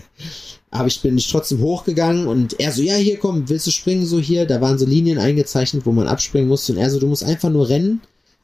habe ich, bin ich trotzdem hochgegangen und er so, ja, hier komm, willst du springen so hier? Da waren so Linien eingezeichnet, wo man abspringen musste und er so, du musst einfach nur rennen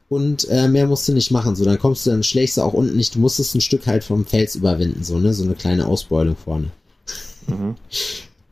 und äh, mehr musst du nicht machen. So, dann kommst du, dann schlägst du auch unten nicht, du musstest ein Stück halt vom Fels überwinden, so, ne, so eine kleine Ausbeulung vorne. Mhm.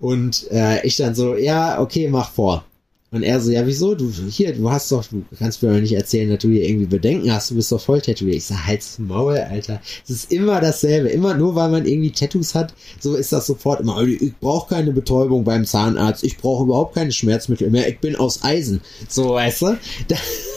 Und äh, ich dann so, ja, okay, mach vor. Und er so, ja, wieso? Du, hier, du hast doch, du kannst mir doch nicht erzählen, dass du hier irgendwie Bedenken hast, du bist doch voll tätowiert. Ich sag, halt's Maul, Alter. Es ist immer dasselbe. Immer nur, weil man irgendwie Tattoos hat, so ist das sofort immer, ich brauche keine Betäubung beim Zahnarzt, ich brauche überhaupt keine Schmerzmittel mehr, ich bin aus Eisen. So, weißt du?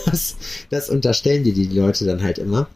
Das, das unterstellen dir die Leute dann halt immer.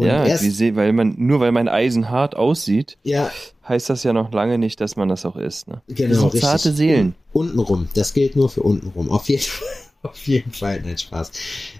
Und ja, erst, seh- weil man, nur weil mein Eisen hart aussieht, ja, heißt das ja noch lange nicht, dass man das auch ist. Ne? genau, das sind zarte Seelen. Untenrum. Das gilt nur für untenrum. Auf jeden Fall. Auf jeden Fall, nein, Spaß.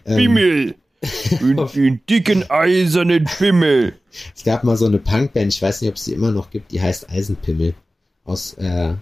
Ähm, Pimmel. Und den dicken eisernen Pimmel. es gab mal so eine Punkband, ich weiß nicht, ob es die immer noch gibt, die heißt Eisenpimmel. Aus, äh,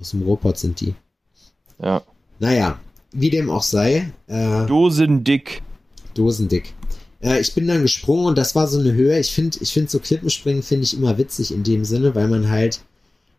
aus dem Ruhrpott sind die. Ja. Naja, wie dem auch sei, äh, Dosendick. dosendick. Äh, ich bin dann gesprungen und das war so eine Höhe. Ich finde, ich finde so Klippenspringen finde ich immer witzig in dem Sinne, weil man halt,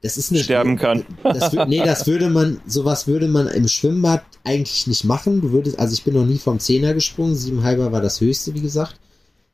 das ist eine Sterben kann. Das, nee, das würde man, sowas würde man im Schwimmbad eigentlich nicht machen. Du würdest, also ich bin noch nie vom Zehner gesprungen, sieben halber war das höchste, wie gesagt.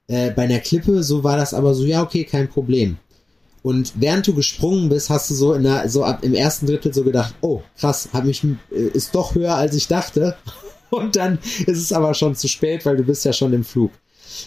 Äh, bei einer Klippe, so war das aber so, ja, okay, kein Problem. Und während du gesprungen bist, hast du so in der, so ab im ersten Drittel so gedacht, oh, krass, hab mich, äh, ist doch höher als ich dachte. Und dann ist es aber schon zu spät, weil du bist ja schon im Flug.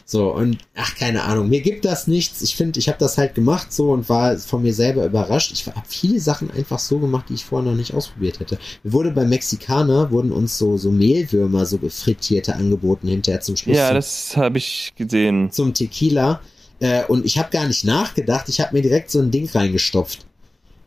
So, und ach, keine Ahnung, mir gibt das nichts. Ich finde, ich habe das halt gemacht so und war von mir selber überrascht. Ich habe viele Sachen einfach so gemacht, die ich vorher noch nicht ausprobiert hätte. Mir wurde beim Mexikaner, wurden uns so, so Mehlwürmer, so frittierte angeboten hinterher zum Schluss. Ja, das habe ich gesehen. zum Tequila. Äh, und ich habe gar nicht nachgedacht, ich habe mir direkt so ein Ding reingestopft.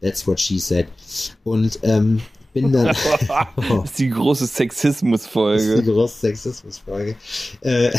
That's what she said. Und ähm, bin dann... Das ist die große Das ist die Sexismusfolge. große Sexismusfolge. Äh,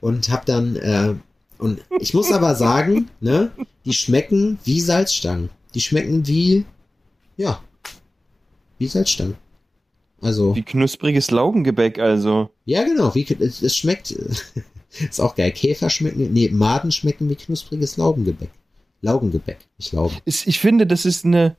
und hab dann, äh, und ich muss aber sagen, ne, die schmecken wie Salzstangen. Die schmecken wie, ja, wie Salzstangen. Also, Wie knuspriges Laugengebäck also. ja genau, wie, es, es schmeckt, ist auch geil. Käfer schmecken, nee, Maden schmecken wie knuspriges Laugengebäck. Laugengebäck, nicht Laugen. Ist- Ich finde, das ist eine,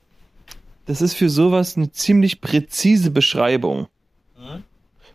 das ist für sowas eine ziemlich präzise Beschreibung.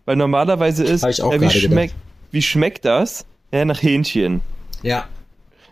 Weil normalerweise ist, ich ja, wie, gerade schmeckt, wie schmeckt das? Ja, nach Hähnchen. Ja.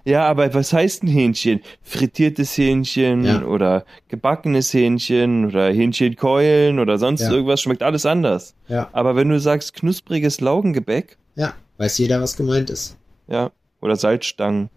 Ja, aber was heißt ein Hähnchen? Frittiertes Hähnchen Ja. oder gebackenes Hähnchen oder Hähnchenkeulen oder sonst Ja. irgendwas schmeckt alles anders. Ja. Aber wenn du sagst knuspriges Laugengebäck, Ja, weiß jeder, was gemeint ist. ja, oder Salzstangen,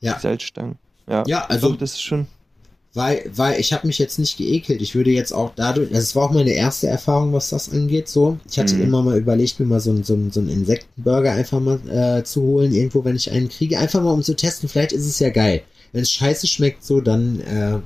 Ja. Salzstangen, ja, Ja, also- Doch, das ist schon. Weil, weil ich habe mich jetzt nicht geekelt. Ich würde jetzt auch dadurch, also es war auch meine erste Erfahrung, was das angeht. So, ich hatte Mhm. immer mal überlegt, mir mal so, einen- so, so einen Insektenburger einfach mal äh, zu holen, irgendwo, wenn ich einen kriege, einfach mal um zu testen. Vielleicht ist es ja geil. Wenn es scheiße schmeckt, so dann, äh,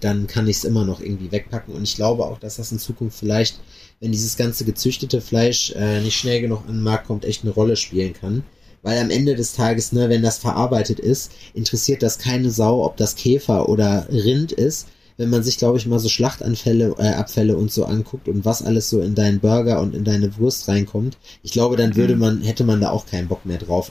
dann kann ich es immer noch irgendwie wegpacken. Und ich glaube auch, dass das in Zukunft vielleicht, wenn dieses ganze gezüchtete Fleisch äh, nicht schnell genug an den Markt kommt, echt eine Rolle spielen kann. Weil am Ende des Tages, ne, wenn das verarbeitet ist, interessiert das keine Sau, ob das Käfer oder Rind ist. Wenn man sich, glaube ich, mal so Schlachtanfälle, äh, Abfälle und so anguckt und was alles so in deinen Burger und in deine Wurst reinkommt, ich glaube, dann würde man, hätte man da auch keinen Bock mehr drauf.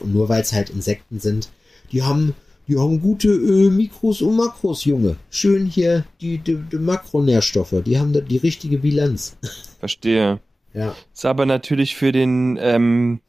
Und nur weil es halt Insekten sind, die haben, die haben gute äh, Mikros und Makros, Junge. Schön hier die, die, die Makronährstoffe, die haben da die richtige Bilanz. Verstehe. Ja. Ist aber natürlich für den ähm,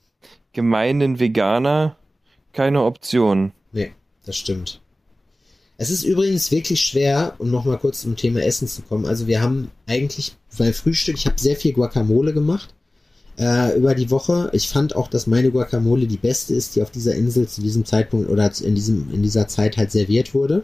gemeinen Veganer keine Option. Nee, das stimmt. Es ist übrigens wirklich schwer, um nochmal kurz zum Thema Essen zu kommen. Also wir haben eigentlich bei Frühstück, ich habe sehr viel Guacamole gemacht äh, über die Woche. Ich fand auch, dass meine Guacamole die beste ist, die auf dieser Insel zu diesem Zeitpunkt oder in diesem in dieser Zeit halt serviert wurde.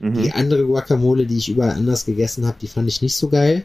Mhm. Die andere Guacamole, die ich überall anders gegessen habe, die fand ich nicht so geil.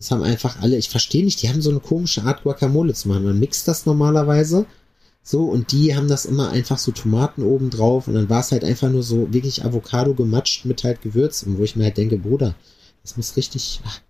Das haben einfach alle, ich verstehe nicht, die haben so eine komische Art Guacamole zu machen. Man mixt das normalerweise so und die haben das immer einfach so Tomaten oben drauf und dann war es halt einfach nur so wirklich Avocado gematscht mit halt Gewürz und wo ich mir halt denke, Bruder, das muss richtig. Ach.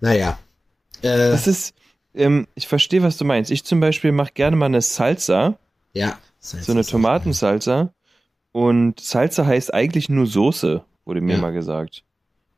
Naja. Äh, Das ist, ähm, ich verstehe, was du meinst. Ich zum Beispiel mache gerne mal eine Salsa, ja. Heißt, so eine Tomatensalsa. Und Salsa heißt eigentlich nur Soße, wurde mir Ja. mal gesagt.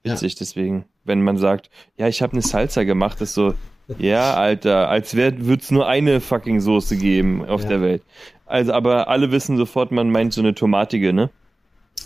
Ja. Witzig, deswegen, wenn man sagt, ja, ich habe eine Salsa gemacht, ist so, ja, Alter, als würde es nur eine fucking Soße geben auf Ja. der Welt. Also, aber alle wissen sofort, man meint so eine tomatige, ne?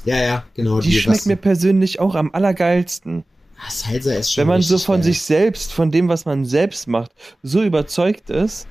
Ja, ja, genau. Die schmeckt was- mir persönlich auch am allergeilsten. Ah, Salsa ist schon Wenn man so von geil. sich selbst, von dem, was man selbst macht, so überzeugt ist,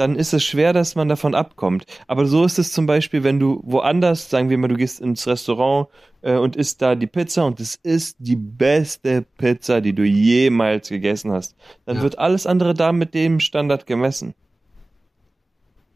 dann ist es schwer, dass man davon abkommt. Aber so ist es zum Beispiel, wenn du woanders, sagen wir mal, du gehst ins Restaurant äh, und isst da die Pizza und es ist die beste Pizza, die du jemals gegessen hast. Dann Ja. wird alles andere da mit dem Standard gemessen.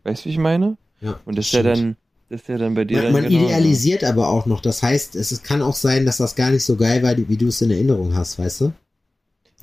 Weißt du, wie ich meine? Ja, Und das ist ja dann, das ist ja dann bei dir Man, dann man genauso. idealisiert aber auch noch. Das heißt, es kann auch sein, dass das gar nicht so geil war, wie du es in Erinnerung hast, weißt du?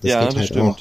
Das ja, geht das halt stimmt. auch.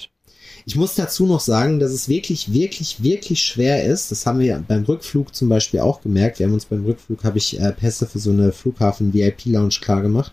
Ich muss dazu noch sagen, dass es wirklich, wirklich, wirklich schwer ist. Das haben wir beim Rückflug zum Beispiel auch gemerkt. Wir haben uns beim Rückflug, habe ich äh, Pässe für so eine Flughafen-VIP-Lounge klar gemacht.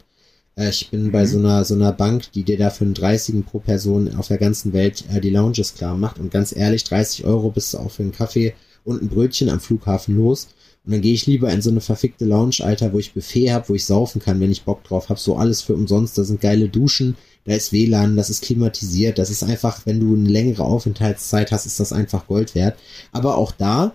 Äh, ich bin bei Mhm. so einer, so einer Bank, die dir dafür einen 30 pro Person auf der ganzen Welt äh, die Lounges klar macht. Und ganz ehrlich, 30 Euro bist du auch für einen Kaffee und ein Brötchen am Flughafen los. Und dann gehe ich lieber in so eine verfickte Lounge, Alter, wo ich Buffet habe, wo ich saufen kann, wenn ich Bock drauf habe. So alles für umsonst. Da sind geile Duschen, da ist WLAN, das ist klimatisiert. Das ist einfach, wenn du eine längere Aufenthaltszeit hast, ist das einfach Gold wert. Aber auch da,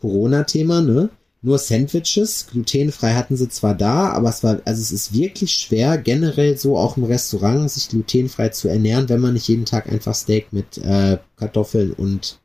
Corona-Thema, ne? Nur Sandwiches, glutenfrei hatten sie zwar da, aber es war, also es ist wirklich schwer, generell so auch im Restaurant sich glutenfrei zu ernähren, wenn man nicht jeden Tag einfach Steak mit äh, Kartoffeln und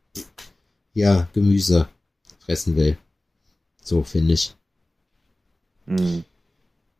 ja, Gemüse fressen will. So finde ich. Hm.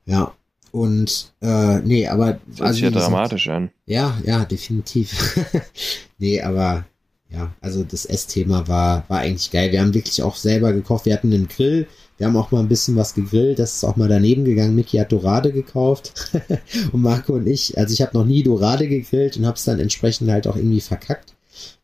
Ja. Und äh, nee, aber Das hört sich ja gesagt, dramatisch an. Ja, ja, definitiv. nee, aber ja, also das Essthema war, war eigentlich geil. Wir haben wirklich auch selber gekocht. Wir hatten einen Grill. Wir haben auch mal ein bisschen was gegrillt. Das ist auch mal daneben gegangen. Mickey hat Dorade gekauft. und Marco und ich, also ich habe noch nie Dorade gegrillt und habe es dann entsprechend halt auch irgendwie verkackt.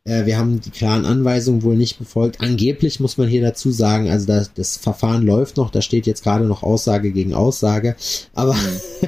Äh, wir haben die klaren Anweisungen wohl nicht befolgt. Angeblich muss man hier dazu sagen, also das, das Verfahren läuft noch. Da steht jetzt gerade noch Aussage gegen Aussage. Aber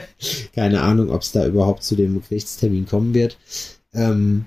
keine Ahnung, ob es da überhaupt zu dem Gerichtstermin kommen wird. Ähm,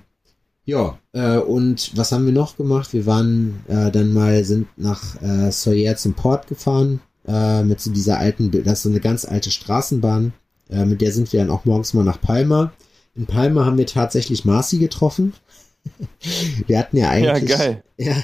ja, äh, und was haben wir noch gemacht? Wir waren äh, dann mal, sind nach äh, Sawyer zum Port gefahren, äh, mit so dieser alten, das ist so eine ganz alte Straßenbahn, äh, mit der sind wir dann auch morgens mal nach Palma. In Palma haben wir tatsächlich Marci getroffen. wir hatten ja Ja, eigentlich. geil. Ja,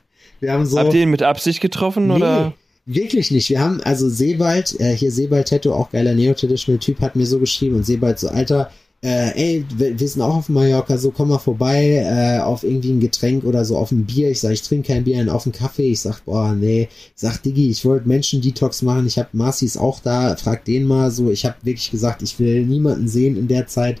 wir haben so. Habt ihr ihn mit Absicht getroffen oder? Wirklich nicht. Wir haben, also Sebald, äh, hier Sebald Tattoo, auch geiler Neo-Traditional Typ, hat mir so geschrieben und Sebald so, Alter, äh, ey, wir, wir sind auch auf Mallorca, so komm mal vorbei, äh, auf irgendwie ein Getränk oder so, auf ein Bier. Ich sag, ich trinke kein Bier, auf einen Kaffee. Ich sag, boah, nee. Ich sag, Diggi, ich wollte Menschen-Detox machen. Ich hab Marci ist auch da, frag den mal so. Ich habe wirklich gesagt, ich will niemanden sehen in der Zeit.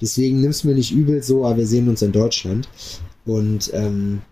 Deswegen nimm's mir nicht übel so, aber wir sehen uns in Deutschland. Und, ähm,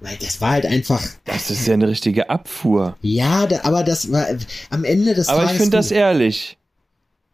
weil das war halt einfach, Das ist ja eine richtige Abfuhr. ja, da, aber das war am Ende des Aber ich Tages. finde das ehrlich.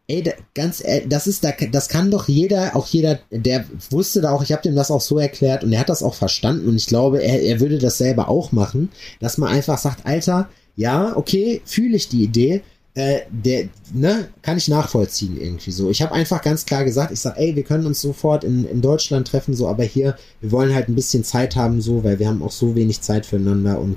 Ey, da, ganz ehrlich, das ist da, das kann doch jeder, auch jeder, der wusste da auch, ich habe dem das auch so erklärt und er hat das auch verstanden und ich glaube, er, er würde das selber auch machen, dass man einfach sagt, Alter, ja, okay, fühle ich die Idee, äh, der, ne, kann ich nachvollziehen irgendwie so. Ich habe einfach ganz klar gesagt, ich sag, ey, wir können uns sofort in, in Deutschland treffen, so, aber hier, wir wollen halt ein bisschen Zeit haben, so, weil wir haben auch so wenig Zeit füreinander und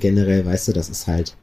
generell, weißt du, das ist halt,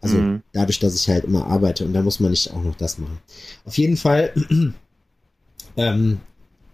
also Mhm. dadurch, dass ich halt immer arbeite und da muss man nicht auch noch das machen. Auf jeden Fall ähm,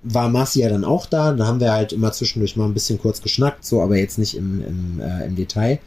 war Marci ja dann auch da. Da haben wir halt immer zwischendurch mal ein bisschen kurz geschnackt, so, aber jetzt nicht im, im, äh, im Detail.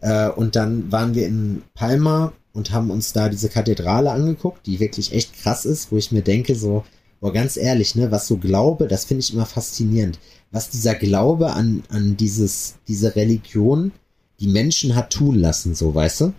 Äh, und dann waren wir in Palma und haben uns da diese Kathedrale angeguckt, die wirklich echt krass ist, wo ich mir denke, so, boah, ganz ehrlich, ne, was so Glaube, das finde ich immer faszinierend. Was dieser Glaube an, an dieses, diese Religion die Menschen hat tun lassen, so, weißt du? Das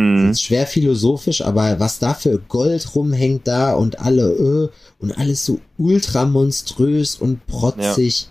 Mhm. ist schwer philosophisch, aber was da für Gold rumhängt da und alle, äh, und alles so ultra monströs und protzig.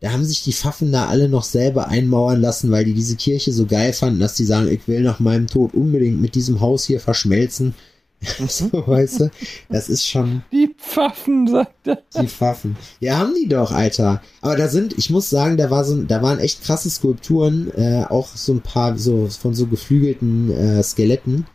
Da haben sich die Pfaffen da alle noch selber einmauern lassen, weil die diese Kirche so geil fanden, dass die sagen, ich will nach meinem Tod unbedingt mit diesem Haus hier verschmelzen. so, weißt du? Das ist schon Die Pfaffen, sagt er. die Pfaffen. Ja, haben die doch, Alter. Aber da sind, ich muss sagen, da war so, da waren echt krasse Skulpturen, äh, auch so ein paar so von so geflügelten äh, Skeletten.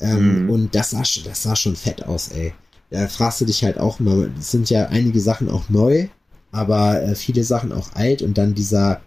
Ähm, Mhm. Und das sah, schon- das sah schon fett aus, ey. Da fragst du dich halt auch mal, es sind ja einige Sachen auch neu, aber äh, viele Sachen auch alt und dann dieser,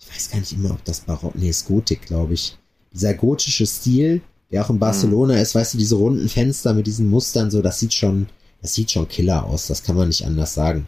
ich weiß gar nicht immer, ob das Barock, nee, ist Gotik, glaube ich. Dieser gotische Stil, der auch in Barcelona ist, weißt du, diese runden Fenster mit diesen Mustern, so, das sieht schon, das sieht schon killer aus, das kann man nicht anders sagen.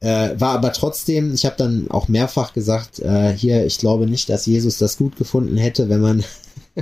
Äh, war aber trotzdem, ich habe dann auch mehrfach gesagt, äh, hier, ich glaube nicht, dass Jesus das gut gefunden hätte, wenn man,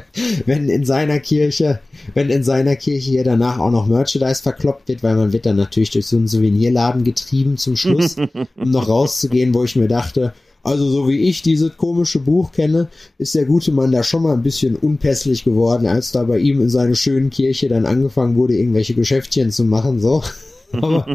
wenn in seiner Kirche, wenn in seiner Kirche hier danach auch noch Merchandise verkloppt wird, weil man wird dann natürlich durch so einen Souvenirladen getrieben zum Schluss, um noch rauszugehen, wo ich mir dachte, also so wie ich dieses komische Buch kenne, ist der gute Mann da schon mal ein bisschen unpässlich geworden, als da bei ihm in seiner schönen Kirche dann angefangen wurde, irgendwelche Geschäftchen zu machen, so. aber,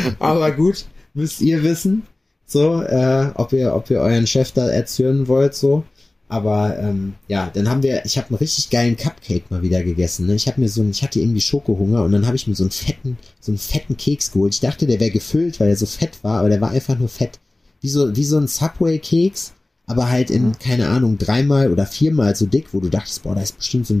aber gut, müsst ihr wissen, so, äh, ob ihr, ob ihr euren Chef da erzürnen wollt, so. Aber ähm, ja, dann haben wir, ich habe einen richtig geilen Cupcake mal wieder gegessen. Ne? Ich habe mir so, ein, ich hatte irgendwie Schokohunger und dann habe ich mir so einen fetten, so einen fetten Keks geholt. Ich dachte, der wäre gefüllt, weil er so fett war, aber der war einfach nur fett. Wie so, wie so ein Subway-Keks, aber halt in, keine Ahnung, dreimal oder viermal so dick, wo du dachtest, boah, da ist bestimmt so ein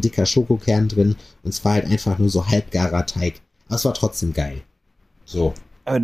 dicker Schokokern drin. Und es war halt einfach nur so halbgarer Teig. Aber es war trotzdem geil. So, Aber,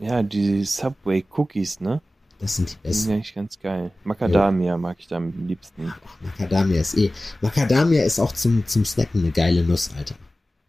ja, die Subway Cookies, ne? Das sind die besten. eigentlich ganz geil. Macadamia mag ich da am liebsten. Macadamia ist eh. Macadamia ist auch zum, zum Snacken eine geile Nuss, Alter.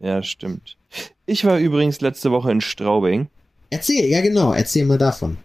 Ja, stimmt. Ich war übrigens letzte Woche in Straubing Erzähl, ja genau, erzähl mal davon.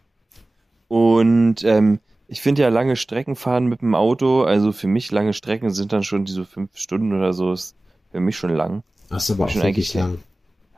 und ähm, ich finde ja lange Strecken fahren mit dem Auto, also für mich lange Strecken sind dann schon diese fünf Stunden oder so, ist für mich schon lang. Das ist aber auch wirklich eigentlich- lang.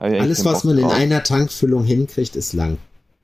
Ich Alles, was man in einer Tankfüllung hinkriegt, ist lang.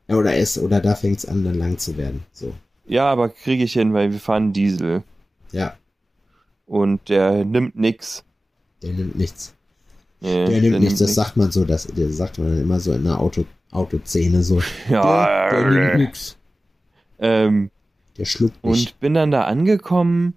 Ja, oder ist, oder da fängt's an, dann lang zu werden. So. Ja, aber kriege ich hin, weil wir fahren Diesel Ja, und der nimmt nix. der nimmt nichts. Nee, Der nimmt nichts, das nix. sagt man so, das, das sagt man immer so in der Auto, Autoszene so. Ja, der, der nimmt nix. Ähm, Der schluckt nicht. und bin dann da angekommen,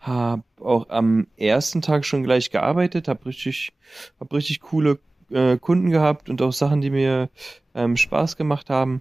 hab auch am ersten Tag schon gleich gearbeitet, hab richtig, hab richtig coole äh, Kunden gehabt und auch Sachen, die mir ähm, Spaß gemacht haben.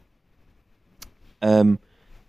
Ähm,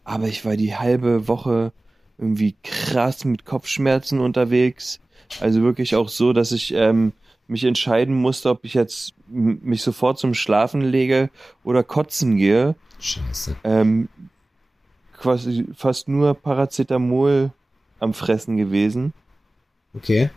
aber ich war die halbe Woche irgendwie krass mit Kopfschmerzen unterwegs. Also wirklich auch so, dass ich ähm, mich entscheiden musste, ob ich jetzt mich sofort zum Schlafen lege oder kotzen gehe. Scheiße. Ähm, quasi fast nur Paracetamol am Fressen gewesen. Okay.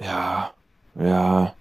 Ja, ja,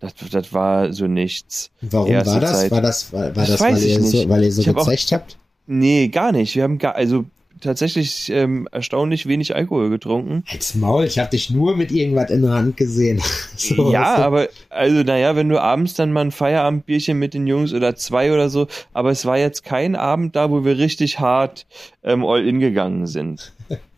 das, das war so nichts. Warum war das? Zeit. War das, war, war Das weil ihr, so, weil ihr so hab auch- gezecht habt? Nee, gar nicht. Wir haben gar, also tatsächlich ähm, erstaunlich wenig Alkohol getrunken. Halt's Maul, ich hab dich nur mit irgendwas in der Hand gesehen. So, ja, aber, also, naja, wenn du abends dann mal ein Feierabendbierchen mit den Jungs oder zwei oder so, aber es war jetzt kein Abend da, wo wir richtig hart ähm, all in gegangen sind.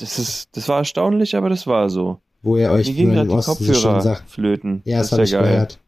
Das ist, das war erstaunlich, aber das war so. Wo ihr euch nur gerade im Osten Kopfhörer sagt. flöten. Ja, das, ist habe ich geil. gehört.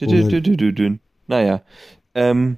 Dü- dü- dü- dü- dü- dü. Naja. Ähm,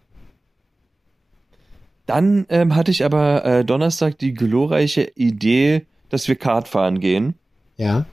dann ähm, hatte ich aber äh, Donnerstag die glorreiche Idee, dass wir Kart fahren gehen. Ja.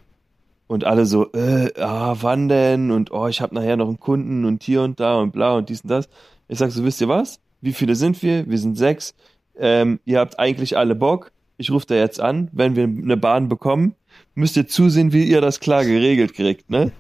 Und alle so, äh, ah, wann denn? Und oh, ich habe nachher noch einen Kunden und hier und da und bla und dies und das. Ich sag so, wisst ihr was? Wie viele sind wir? Wir sind sechs. Ähm, ihr habt eigentlich alle Bock. Ich rufe da jetzt an. Wenn wir eine Bahn bekommen, müsst ihr zusehen, wie ihr das klar geregelt kriegt, ne?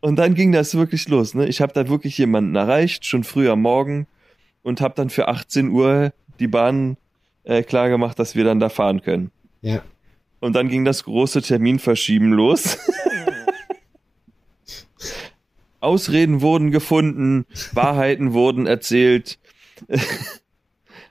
Und dann ging das wirklich los, ne? Ich habe da wirklich jemanden erreicht, schon früh am Morgen und habe dann für 18 Uhr die Bahn äh, klar gemacht, dass wir dann da fahren können. Ja. Und dann ging das große Terminverschieben los. Ausreden wurden gefunden, Wahrheiten wurden erzählt.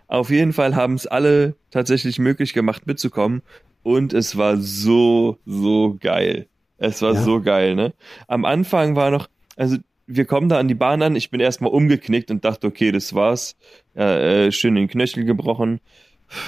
Auf jeden Fall haben es alle tatsächlich möglich gemacht, mitzukommen. Und es war so, so geil. Es war Ja. so geil, ne? Am Anfang war noch, also wir kommen da an die Bahn an, ich bin erstmal umgeknickt und dachte, okay, das war's. Äh, äh, schön den Knöchel gebrochen.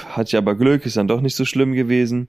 Hatte aber Glück, ist dann doch nicht so schlimm gewesen.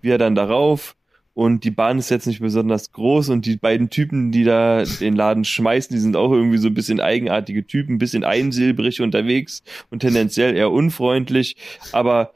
Wir dann darauf und die Bahn ist jetzt nicht besonders groß und die beiden Typen, die da den Laden schmeißen, die sind auch irgendwie so ein bisschen eigenartige Typen, ein bisschen einsilbrig unterwegs und tendenziell eher unfreundlich, aber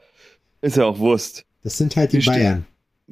ist ja auch Wurst. Das sind halt die Wir stehen- Bayern.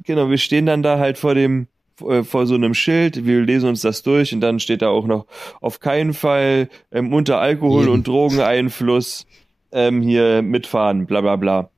Genau, wir stehen dann da halt vor dem äh, vor so einem Schild, wir lesen uns das durch und dann steht da auch noch auf keinen Fall ähm, unter Alkohol- und Drogeneinfluss ähm, hier mitfahren, bla bla bla.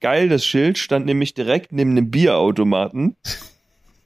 Geil, das Schild stand nämlich direkt neben einem Bierautomaten.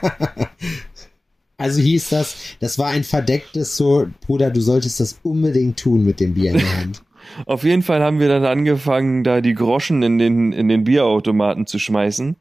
Also hieß das, das war ein verdecktes so, Bruder, du solltest das unbedingt tun mit dem Bier in der Hand. Auf jeden Fall haben wir dann angefangen, da die Groschen in den, in den Bierautomaten zu schmeißen.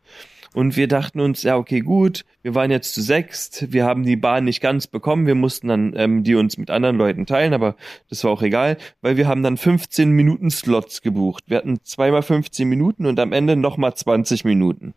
Und wir dachten uns, ja, okay, gut, wir waren jetzt zu sechst, wir haben die Bahn nicht ganz bekommen, wir mussten dann ähm, die uns mit anderen Leuten teilen, aber das war auch egal, weil wir haben dann 15 Minuten Slots gebucht. Wir hatten zweimal 15 Minuten und am Ende nochmal 20 Minuten.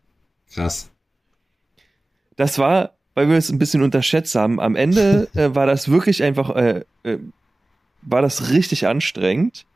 Krass. Das war, weil wir es ein bisschen unterschätzt haben, am Ende äh, war das wirklich einfach, äh, äh, war das richtig anstrengend.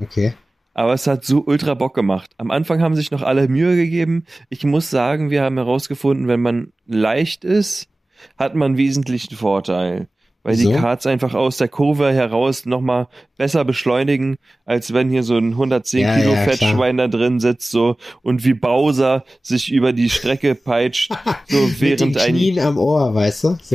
Okay. Aber es hat so ultra Bock gemacht. Am Anfang haben sich noch alle Mühe gegeben. Ich muss sagen, wir haben herausgefunden, wenn man leicht ist, hat man einen wesentlichen Vorteil. Weil die So? Karts einfach aus der Kurve heraus nochmal besser beschleunigen, als wenn hier so ein 110 Ja, Kilo ja, Fettschwein da drin sitzt so und wie Bowser sich über die Strecke peitscht, so während ein Ohr, weißt du? So.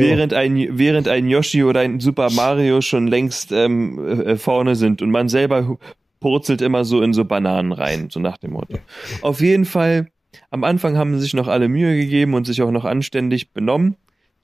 während ein während ein Yoshi oder ein Super Mario schon längst ähm, äh, vorne sind und man selber purzelt immer so in so Bananen rein, so nach dem Motto. Auf jeden Fall, am Anfang haben sich noch alle Mühe gegeben und sich auch noch anständig benommen.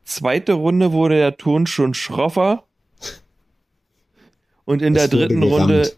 Zweite Runde wurde der Ton schon schroffer. Und in Es der dritten. Runde,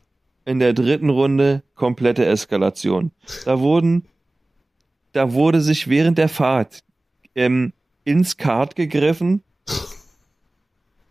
in der dritten Runde komplette Eskalation. Da wurden, da wurde sich während der Fahrt ähm, ins Kart gegriffen.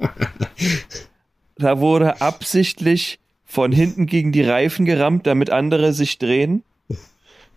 da wurde absichtlich von hinten gegen die Reifen gerammt, damit andere sich drehen.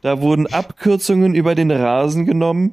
Da wurden Abkürzungen über den Rasen genommen.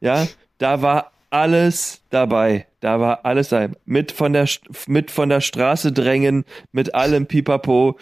Ja, da war alles dabei. Da war alles dabei. Mit von der, mit von der Straße drängen, mit allem Pipapo.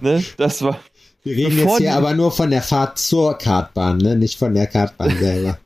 Ne, das war, Wir reden jetzt hier aber nur von der Fahrt zur Kartbahn, ne? Nicht von der Kartbahn selber.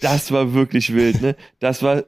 das war wirklich wild, ne? Das war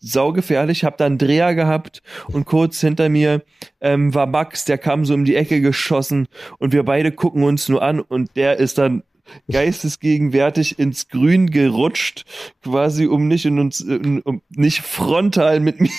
saugefährlich. Hab da einen Dreher gehabt und kurz hinter mir ähm, war Max, der kam so um die Ecke geschossen und wir beide gucken uns nur an und der ist dann geistesgegenwärtig ins Grün gerutscht, quasi um nicht in uns, äh, um nicht frontal mit mir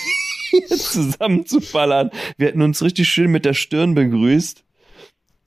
zusammenzuballern. Wir hätten uns richtig schön mit der Stirn begrüßt.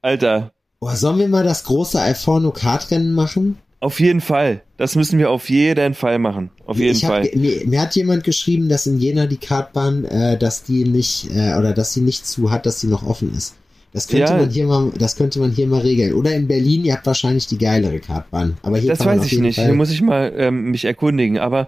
Alter, Boah, sollen wir mal das große Alforno Kartrennen machen? Auf jeden Fall. Das müssen wir auf jeden Fall machen. Auf jeden hab, Fall. Mir, mir hat jemand geschrieben, dass in Jena die Kartbahn, äh, dass die nicht, äh, oder dass sie nicht zu hat, dass sie noch offen ist. Das könnte Ja. man hier mal, das könnte man hier mal regeln. Oder in Berlin, ihr habt wahrscheinlich die geilere Kartbahn. Aber hier Das weiß ich nicht. Fall- Hier muss ich mal ähm, mich erkundigen. Aber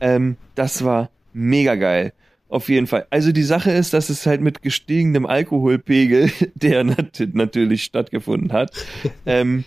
ähm, das war mega geil. Auf jeden Fall. Also die Sache ist, dass es halt mit gestiegenem Alkoholpegel, der nat natürlich stattgefunden hat, ähm,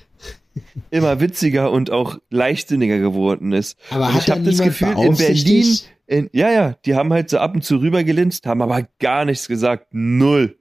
immer witziger und auch leichtsinniger geworden ist. Aber und hat ich habe das Gefühl, in Berlin, in, ja, ja, die haben halt so ab und zu rübergelinst, haben aber gar nichts gesagt. Null.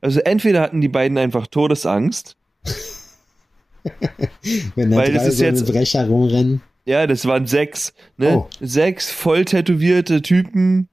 Also entweder hatten die beiden einfach Todesangst, Wenn da weil das ist so jetzt- Brecher rumrennen. Ja, das waren sechs, ne? Oh. Sechs voll tätowierte Typen.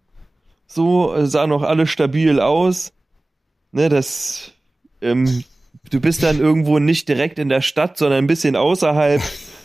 So, äh, sahen auch alle stabil aus. Ne, das, ähm, du bist dann irgendwo nicht direkt in der Stadt, sondern ein bisschen außerhalb.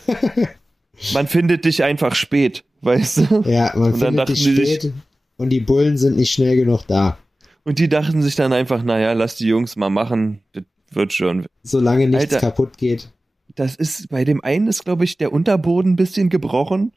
man findet dich einfach spät, weißt du? Ja, man Und dann findet dich die sich- spät und die Bullen sind nicht schnell genug da. Und die dachten sich dann einfach, naja, lass die Jungs mal machen, das wird schon. Solange nichts Alter. kaputt geht. Das ist, bei dem einen ist, glaube ich, der Unterboden ein bisschen gebrochen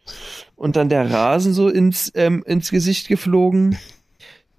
und dann der Rasen so ins, ähm, ins Gesicht geflogen.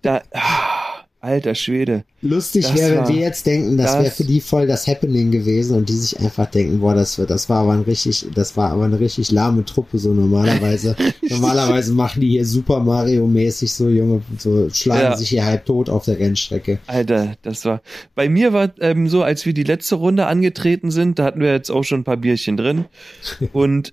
Da, ah, alter Schwede. Lustig wäre, wenn wir jetzt denken, das, das- wäre für die voll das Happening gewesen und die sich einfach denken, boah, das wird, das war aber ein richtig, das war aber eine richtig lahme Truppe, so normalerweise. normalerweise machen die hier Super Mario mäßig so Junge, so schlagen Ja. sich hier halb tot auf der Rennstrecke. Alter, das war. Bei mir war ähm, so, als wir die letzte Runde angetreten sind, da hatten wir jetzt auch schon ein paar Bierchen drin. Und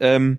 ähm,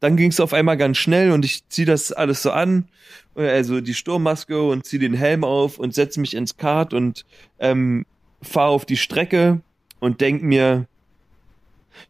dann ging es auf einmal ganz schnell und ich zieh das alles so an, also die Sturmmaske und zieh den Helm auf und setz mich ins Kart und ähm, fahr auf die Strecke und denk mir,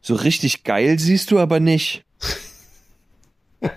so richtig geil siehst du aber nicht.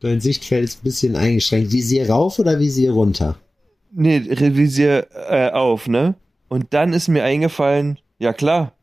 Dein Sichtfeld ist ein bisschen eingeschränkt. Visier rauf oder Visier runter? Nee, revisier äh, auf, ne? Und dann ist mir eingefallen, ja klar,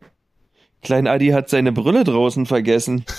Klein Adi hat seine Brille draußen vergessen.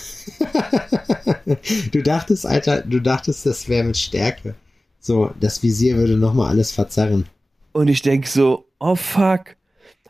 Du dachtest, Alter, du dachtest, das wäre mit Stärke. So, das Visier würde nochmal alles verzerren. Und ich denk so, oh fuck.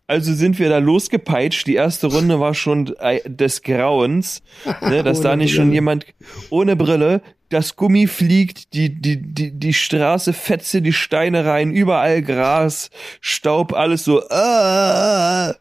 Also sind wir da losgepeitscht. Die erste Runde war schon äh, des Grauens, ne, dass da nicht Brille. schon jemand ohne Brille, das Gummi fliegt, die, die, die, die Straße fetze die Steine rein, überall Gras, Staub, alles so. Äh,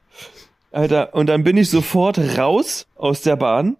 Alter, und dann bin ich sofort raus aus der Bahn,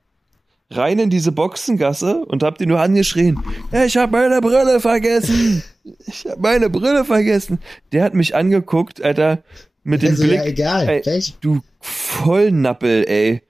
rein in diese Boxengasse und hab die nur angeschrien. "Ja, Ich hab meine Brille vergessen. Ich hab meine Brille vergessen. Der hat mich angeguckt, Alter, mit dem Also, Blick. ja, egal. Ey, Welch? du Vollnappel, ey.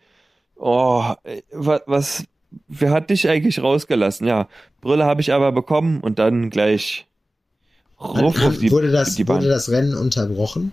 Oh, ey, was, was, wer hat dich eigentlich rausgelassen? Ja, Brille habe ich aber bekommen und dann gleich ruf auf die, wurde, das, die Bahn. wurde das Rennen unterbrochen?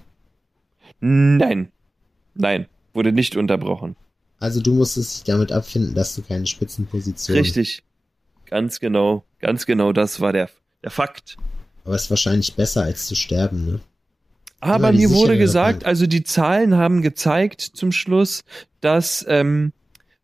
Nein, nein, wurde nicht unterbrochen. Also du musstest dich damit abfinden, dass du keine Spitzenposition Richtig. Ganz genau, ganz genau, das war der, der Fakt. Aber es ist wahrscheinlich besser, als zu sterben, ne? Aber mir wurde gesagt, also die Zahlen haben gezeigt zum Schluss, dass ähm,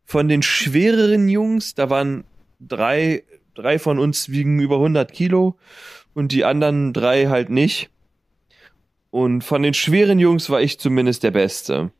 von den schwereren Jungs, da waren drei, drei von uns wiegen über 100 Kilo und die anderen drei halt nicht. Und von den schweren Jungs war ich zumindest der Beste.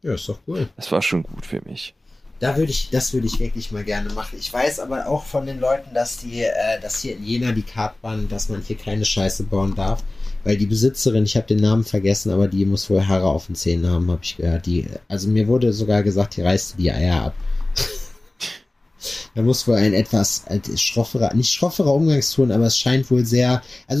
Ja, ist doch cool. Das war schon gut für mich. Da würde ich, das würde ich wirklich mal gerne machen. Ich weiß aber auch von den Leuten, dass die, äh, dass hier in Jena die Kartbahn, dass man hier keine Scheiße bauen darf. Weil die Besitzerin, ich habe den Namen vergessen, aber die muss wohl Haare auf den Zähnen haben, habe ich gehört. Die, also mir wurde sogar gesagt, die reißt die Eier ab. da muss wohl ein etwas schrofferer, nicht schrofferer Umgangston, aber es scheint wohl sehr, also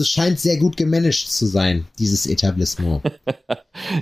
es scheint sehr gut gemanagt zu sein, dieses Etablissement.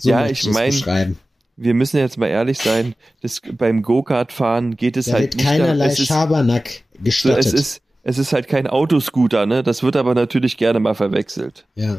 So Ja, ich es mein, beschreiben. Wir müssen jetzt mal ehrlich sein, das, beim Go-Kart-Fahren geht es Da halt wird nicht keinerlei da, es ist, Schabernack gestattet. es ist es ist halt kein Autoscooter, ne? Das wird aber natürlich gerne mal verwechselt. Ja.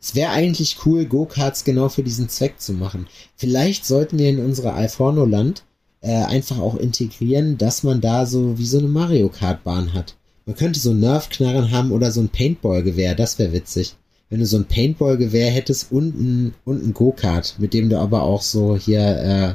Es wäre eigentlich cool, Go-Karts genau für diesen Zweck zu machen. Vielleicht sollten wir in unserer Alforno-Land äh, einfach auch integrieren, dass man da so wie so eine Mario Kart-Bahn hat. Man könnte so Nerf-Knarren haben oder so ein Paintball-Gewehr, das wäre witzig. Wenn du so ein Paintball-Gewehr hättest und ein, und ein Go-Kart, mit dem du aber auch so hier äh,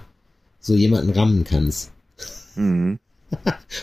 so jemanden rammen kannst. Mhm.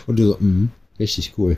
Und du so, mm, richtig cool.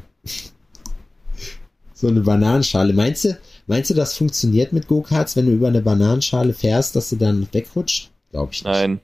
so eine Bananenschale. Meinst du, meinst du, das funktioniert mit Go-Karts, wenn du über eine Bananenschale fährst, dass du dann wegrutscht? Glaube ich nicht. Nein,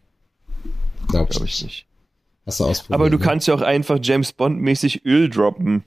Glaub ich glaube nicht. ich nicht. Hast du ausprobiert? Aber du ne? kannst ja auch einfach James Bond-mäßig Öl droppen.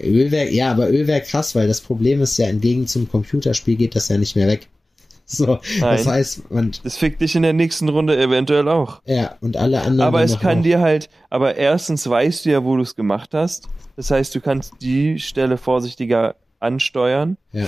Öl ja, aber Öl wäre krass, weil das Problem ist ja, entgegen zum Computerspiel geht das ja nicht mehr weg. So, das Nein. heißt, man, Das fickt dich in der nächsten Runde eventuell auch. ja, und alle anderen. Aber es kann auch. dir halt, aber erstens weißt du ja, wo du es gemacht hast. Das heißt, du kannst die Stelle vorsichtiger ansteuern. Ja.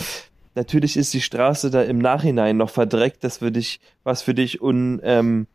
Natürlich ist die Straße da im Nachhinein noch verdreckt, das für dich, was für dich un, ähm,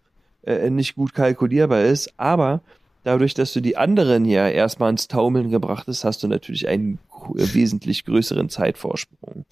äh, nicht gut kalkulierbar ist. Aber dadurch, dass du die anderen ja erstmal ins Taumeln gebracht hast, hast du natürlich einen äh, wesentlich größeren Zeitvorsprung.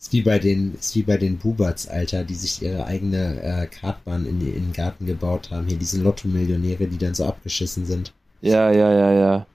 Ist wie bei den, ist wie bei den Bubats, Alter, die sich ihre eigene äh, Kartbahn in, die- in den Garten gebaut haben. Hier diese Lotto-Millionäre, die dann so abgeschissen sind. Ja, ja, ja, ja.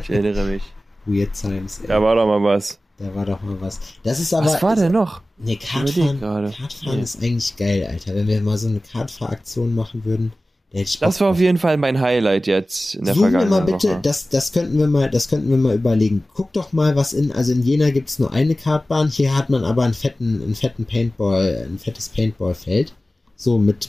Ich erinnere mich. Weird Times. Ey. Da war doch mal was. Da war doch mal was. Das ist aber. Was war denn noch? Nee, Kartfahren. Kartfahren Nee. ist eigentlich geil, Alter. Wenn wir mal so eine Kartfahraktion machen würden. Das war auf jeden Fall mein Highlight jetzt in der Suchen wir vergangenen mal bitte, Woche. das, das könnten wir mal, das könnten wir mal überlegen. Guck doch mal, was in, also in Jena gibt's nur eine Kartbahn, hier hat man aber einen fetten, einen fetten Paintball, ein fettes Paintballfeld. So mit,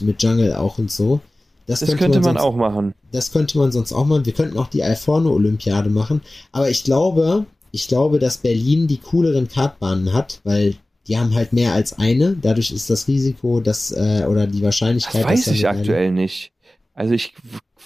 mit Jungle auch und so. das könnte man sonst, auch machen. Das könnte man sonst auch machen. Wir könnten auch die Alforno Olympiade machen. Aber ich glaube, ich glaube, dass Berlin die cooleren Kartbahnen hat, weil die haben halt mehr als eine. Dadurch ist das Risiko, dass, äh, oder die Das Wahrscheinlichkeit, weiß dass ich aktuell nicht. Also ich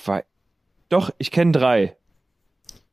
wei- doch, ich kenne drei.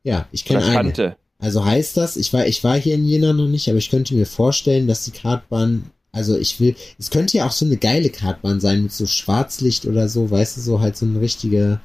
Ja, ich kenne eine. kannte. Also heißt das, ich war, ich war hier in Jena noch nicht, aber ich könnte mir vorstellen, dass die Kartbahn, also ich will, es könnte ja auch so eine geile Kartbahn sein mit so Schwarzlicht oder so, weißt du, so halt so eine richtige,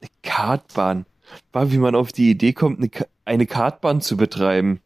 Eine Kartbahn. War, wie man auf die Idee kommt, eine, eine Kartbahn zu betreiben.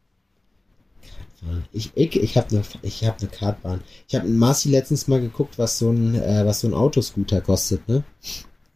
ich, ich, ich habe eine, ich habe eine Kartbahn. Ich habe in Marci letztens mal geguckt, was so ein, äh, was so ein Autoscooter kostet, ne?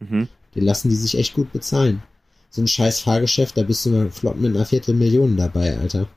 Mhm. Den lassen die sich echt gut bezahlen. So ein scheiß Fahrgeschäft, da bist du mal flott mit einer Viertelmillion dabei, Alter.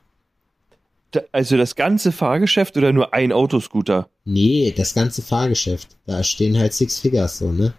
Da, also das ganze Fahrgeschäft oder nur ein Autoscooter? Nee, das ganze Fahrgeschäft. Da stehen halt Six Figures so, ne?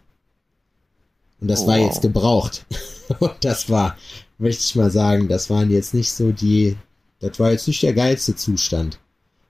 Und das Oh, war wow. jetzt gebraucht. Und das war, möchte ich mal sagen, das waren jetzt nicht so die, das war jetzt nicht der geilste Zustand.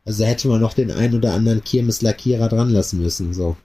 Also da hätte man noch den ein oder anderen Kirmeslackierer dran lassen müssen, so.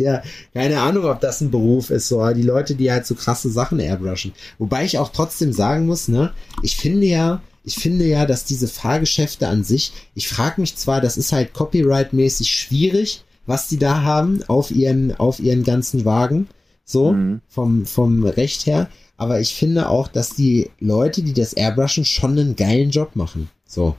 Ja, keine Ahnung, ob das ein Beruf ist, so, die Leute, die halt so krasse Sachen airbrushen. Wobei ich auch trotzdem sagen muss, ne, ich finde ja, ich finde ja, dass diese Fahrgeschäfte an sich, ich frage mich zwar, das ist halt copyright-mäßig schwierig, was die da haben auf ihren, auf ihren ganzen Wagen, so, Mhm. vom, vom Recht her, aber ich finde auch, dass die Leute, die das airbrushen, schon einen geilen Job machen, so.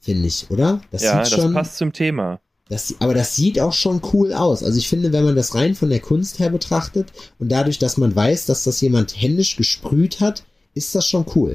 Finde ich, oder? Das ja, sieht das schon, passt zum Thema. Das, aber das sieht auch schon cool aus. Also ich finde, wenn man das rein von der Kunst her betrachtet und dadurch, dass man weiß, dass das jemand händisch gesprüht hat, ist das schon cool.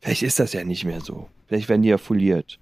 Vielleicht ist das ja nicht mehr so. Vielleicht werden die ja foliert.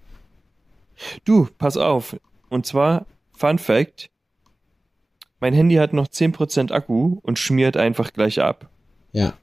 Du, pass auf. Und zwar, Fun Fact. Mein Handy hat noch 10% Akku und schmiert einfach gleich ab. Ja.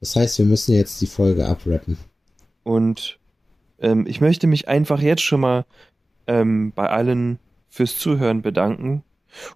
Das heißt, wir müssen jetzt die Folge abrappen. Und ähm, ich möchte mich einfach jetzt schon mal ähm, bei allen fürs Zuhören bedanken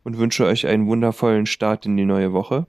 und wünsche euch einen wundervollen Start in die neue Woche.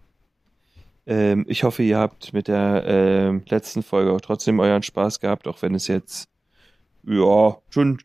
Ähm, ich hoffe, ihr habt mit der ähm, letzten Folge auch trotzdem euren Spaß gehabt, auch wenn es jetzt ja schon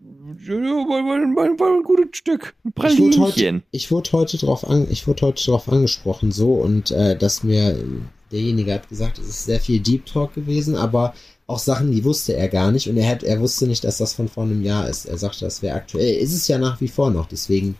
ja, war, war, war, ein gutes Stück. Ein Ich wurde heute, Pralinchen. ich wurde heute drauf an, ich wurde heute drauf angesprochen, so, und äh, dass mir äh, derjenige hat gesagt, es ist sehr viel Deep Talk gewesen, aber auch Sachen, die wusste er gar nicht und er hat, er wusste nicht, dass das von vor einem Jahr ist. Er sagte, das wäre aktuell. Ist es ja nach wie vor noch, deswegen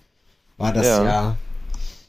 war das Ja. ja.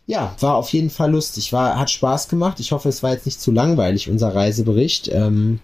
ja, war auf jeden Fall lustig, war, hat Spaß gemacht. Ich hoffe, es war jetzt nicht zu langweilig, unser Reisebericht. Ähm,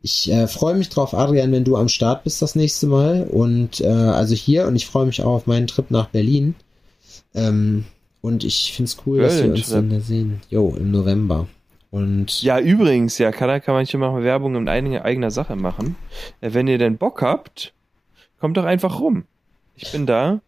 ich äh, freue mich drauf, Adrian, wenn du am Start bist das nächste Mal. Und äh, also hier und ich freue mich auch auf meinen Trip nach Berlin. Ähm, und ich find's cool, dass wir uns dann da sehen. Jo, im November. Und Ja, übrigens, ja, kann, da kann man hier mal Werbung in eigener, eigener Sache machen. Äh, wenn ihr denn Bock habt, kommt doch einfach rum. Ich bin da,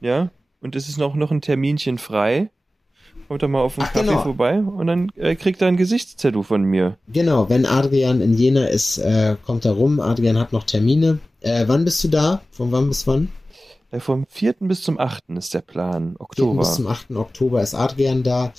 ja, und es ist noch, noch ein Terminchen frei. Kommt doch mal auf den Ach, Kaffee genau. vorbei und dann äh, kriegt er ein Gesichtstattoo von mir. genau, wenn Adrian in Jena ist, äh, kommt er rum. Adrian hat noch Termine. Äh, wann bist du da? Von wann bis wann? Äh, vom 4. bis zum 8. ist der Plan, 4. Oktober. bis zum 8. Oktober ist Adrian da.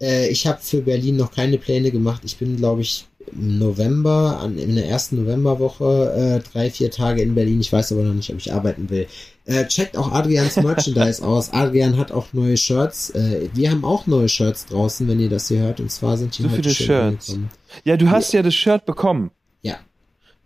Äh, ich habe für Berlin noch keine Pläne gemacht. Ich bin, glaube ich, im November, an, in der ersten Novemberwoche, äh, drei, vier Tage in Berlin. Ich weiß aber noch nicht, ob ich arbeiten will. Äh, checkt auch Adrians Merchandise aus. Adrian hat auch neue Shirts. Äh, wir haben auch neue Shirts draußen, wenn ihr das hier hört. Und zwar sind die So heute viele Shirts. Ja, du hast ja das Shirt bekommen. Ja.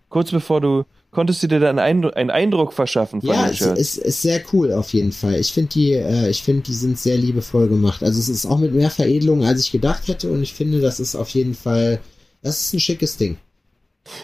Kurz bevor du, konntest du dir dann einen, Eindruck verschaffen von Ja, dem es Shirt? ist, ist sehr cool auf jeden Fall. Ich finde die, äh, ich finde die sind sehr liebevoll gemacht. Also es ist auch mit mehr Veredelung, als ich gedacht hätte. Und ich finde, das ist auf jeden Fall, das ist ein schickes Ding.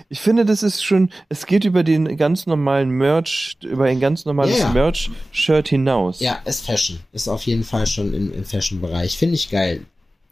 Ich finde, das ist schon, es geht über den ganz normalen Merch, über ein ganz normales Ja, ja. Merch-Shirt hinaus. Ja, ist Fashion. Ist auf jeden Fall schon im, im Fashion-Bereich. Finde ich geil.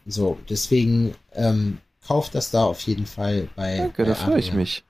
So, deswegen ähm, kauft das da auf jeden Fall bei. Danke, bei da freue ich mich.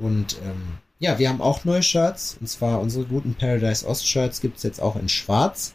Und ähm, ja, wir haben auch neue Shirts. Und zwar unsere guten Paradise Ost Shirts gibt's jetzt auch in Schwarz.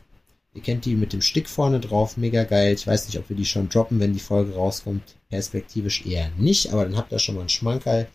Ihr kennt die mit dem Stick vorne drauf, mega geil. Ich weiß nicht, ob wir die schon droppen, wenn die Folge rauskommt. Perspektivisch eher nicht, aber dann habt ihr schon mal einen Schmankerl.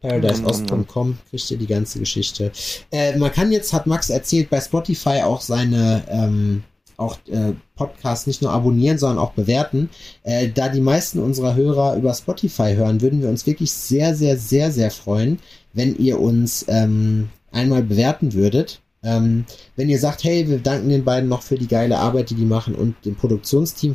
ParadiseOst.com kriegt ihr die ganze Geschichte. Äh, man kann jetzt, hat Max erzählt, bei Spotify auch seine ähm, auch äh, Podcasts nicht nur abonnieren, sondern auch bewerten. Äh, da die meisten unserer Hörer über Spotify hören, würden wir uns wirklich sehr, sehr, sehr, sehr freuen, wenn ihr uns ähm, einmal bewerten würdet. Ähm, wenn ihr sagt, hey, wir danken den beiden noch für die geile Arbeit, die die machen und dem Produktionsteam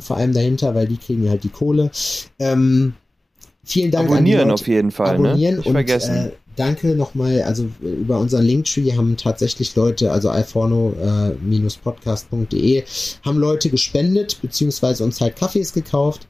vor allem dahinter, weil die kriegen ja halt die Kohle. Ähm, vielen Dank Abonnieren an die Leute. auf jeden Fall, Abonnieren ne? Nicht und vergessen. Äh, danke nochmal, also über unseren Linktree haben tatsächlich Leute, also alforno-podcast.de, haben Leute gespendet, beziehungsweise uns halt Kaffees gekauft.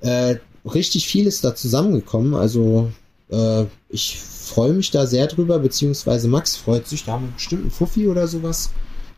Äh, richtig viel ist da zusammengekommen, also äh, ich freue mich da sehr drüber, beziehungsweise Max freut sich, da haben wir bestimmt einen Fuffi oder sowas,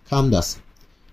kam das,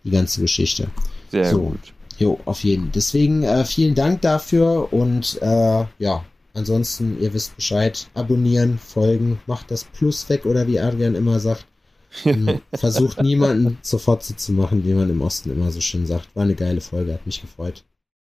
die ganze Geschichte. Sehr so. gut. Jo, auf jeden. Deswegen äh, vielen Dank dafür und äh, ja, ansonsten, ihr wisst Bescheid, abonnieren, folgen, macht das Plus weg oder wie Adrian immer sagt. Ähm, Versucht niemanden Fotze zu machen, wie man im Osten immer so schön sagt. War eine geile Folge, hat mich gefreut.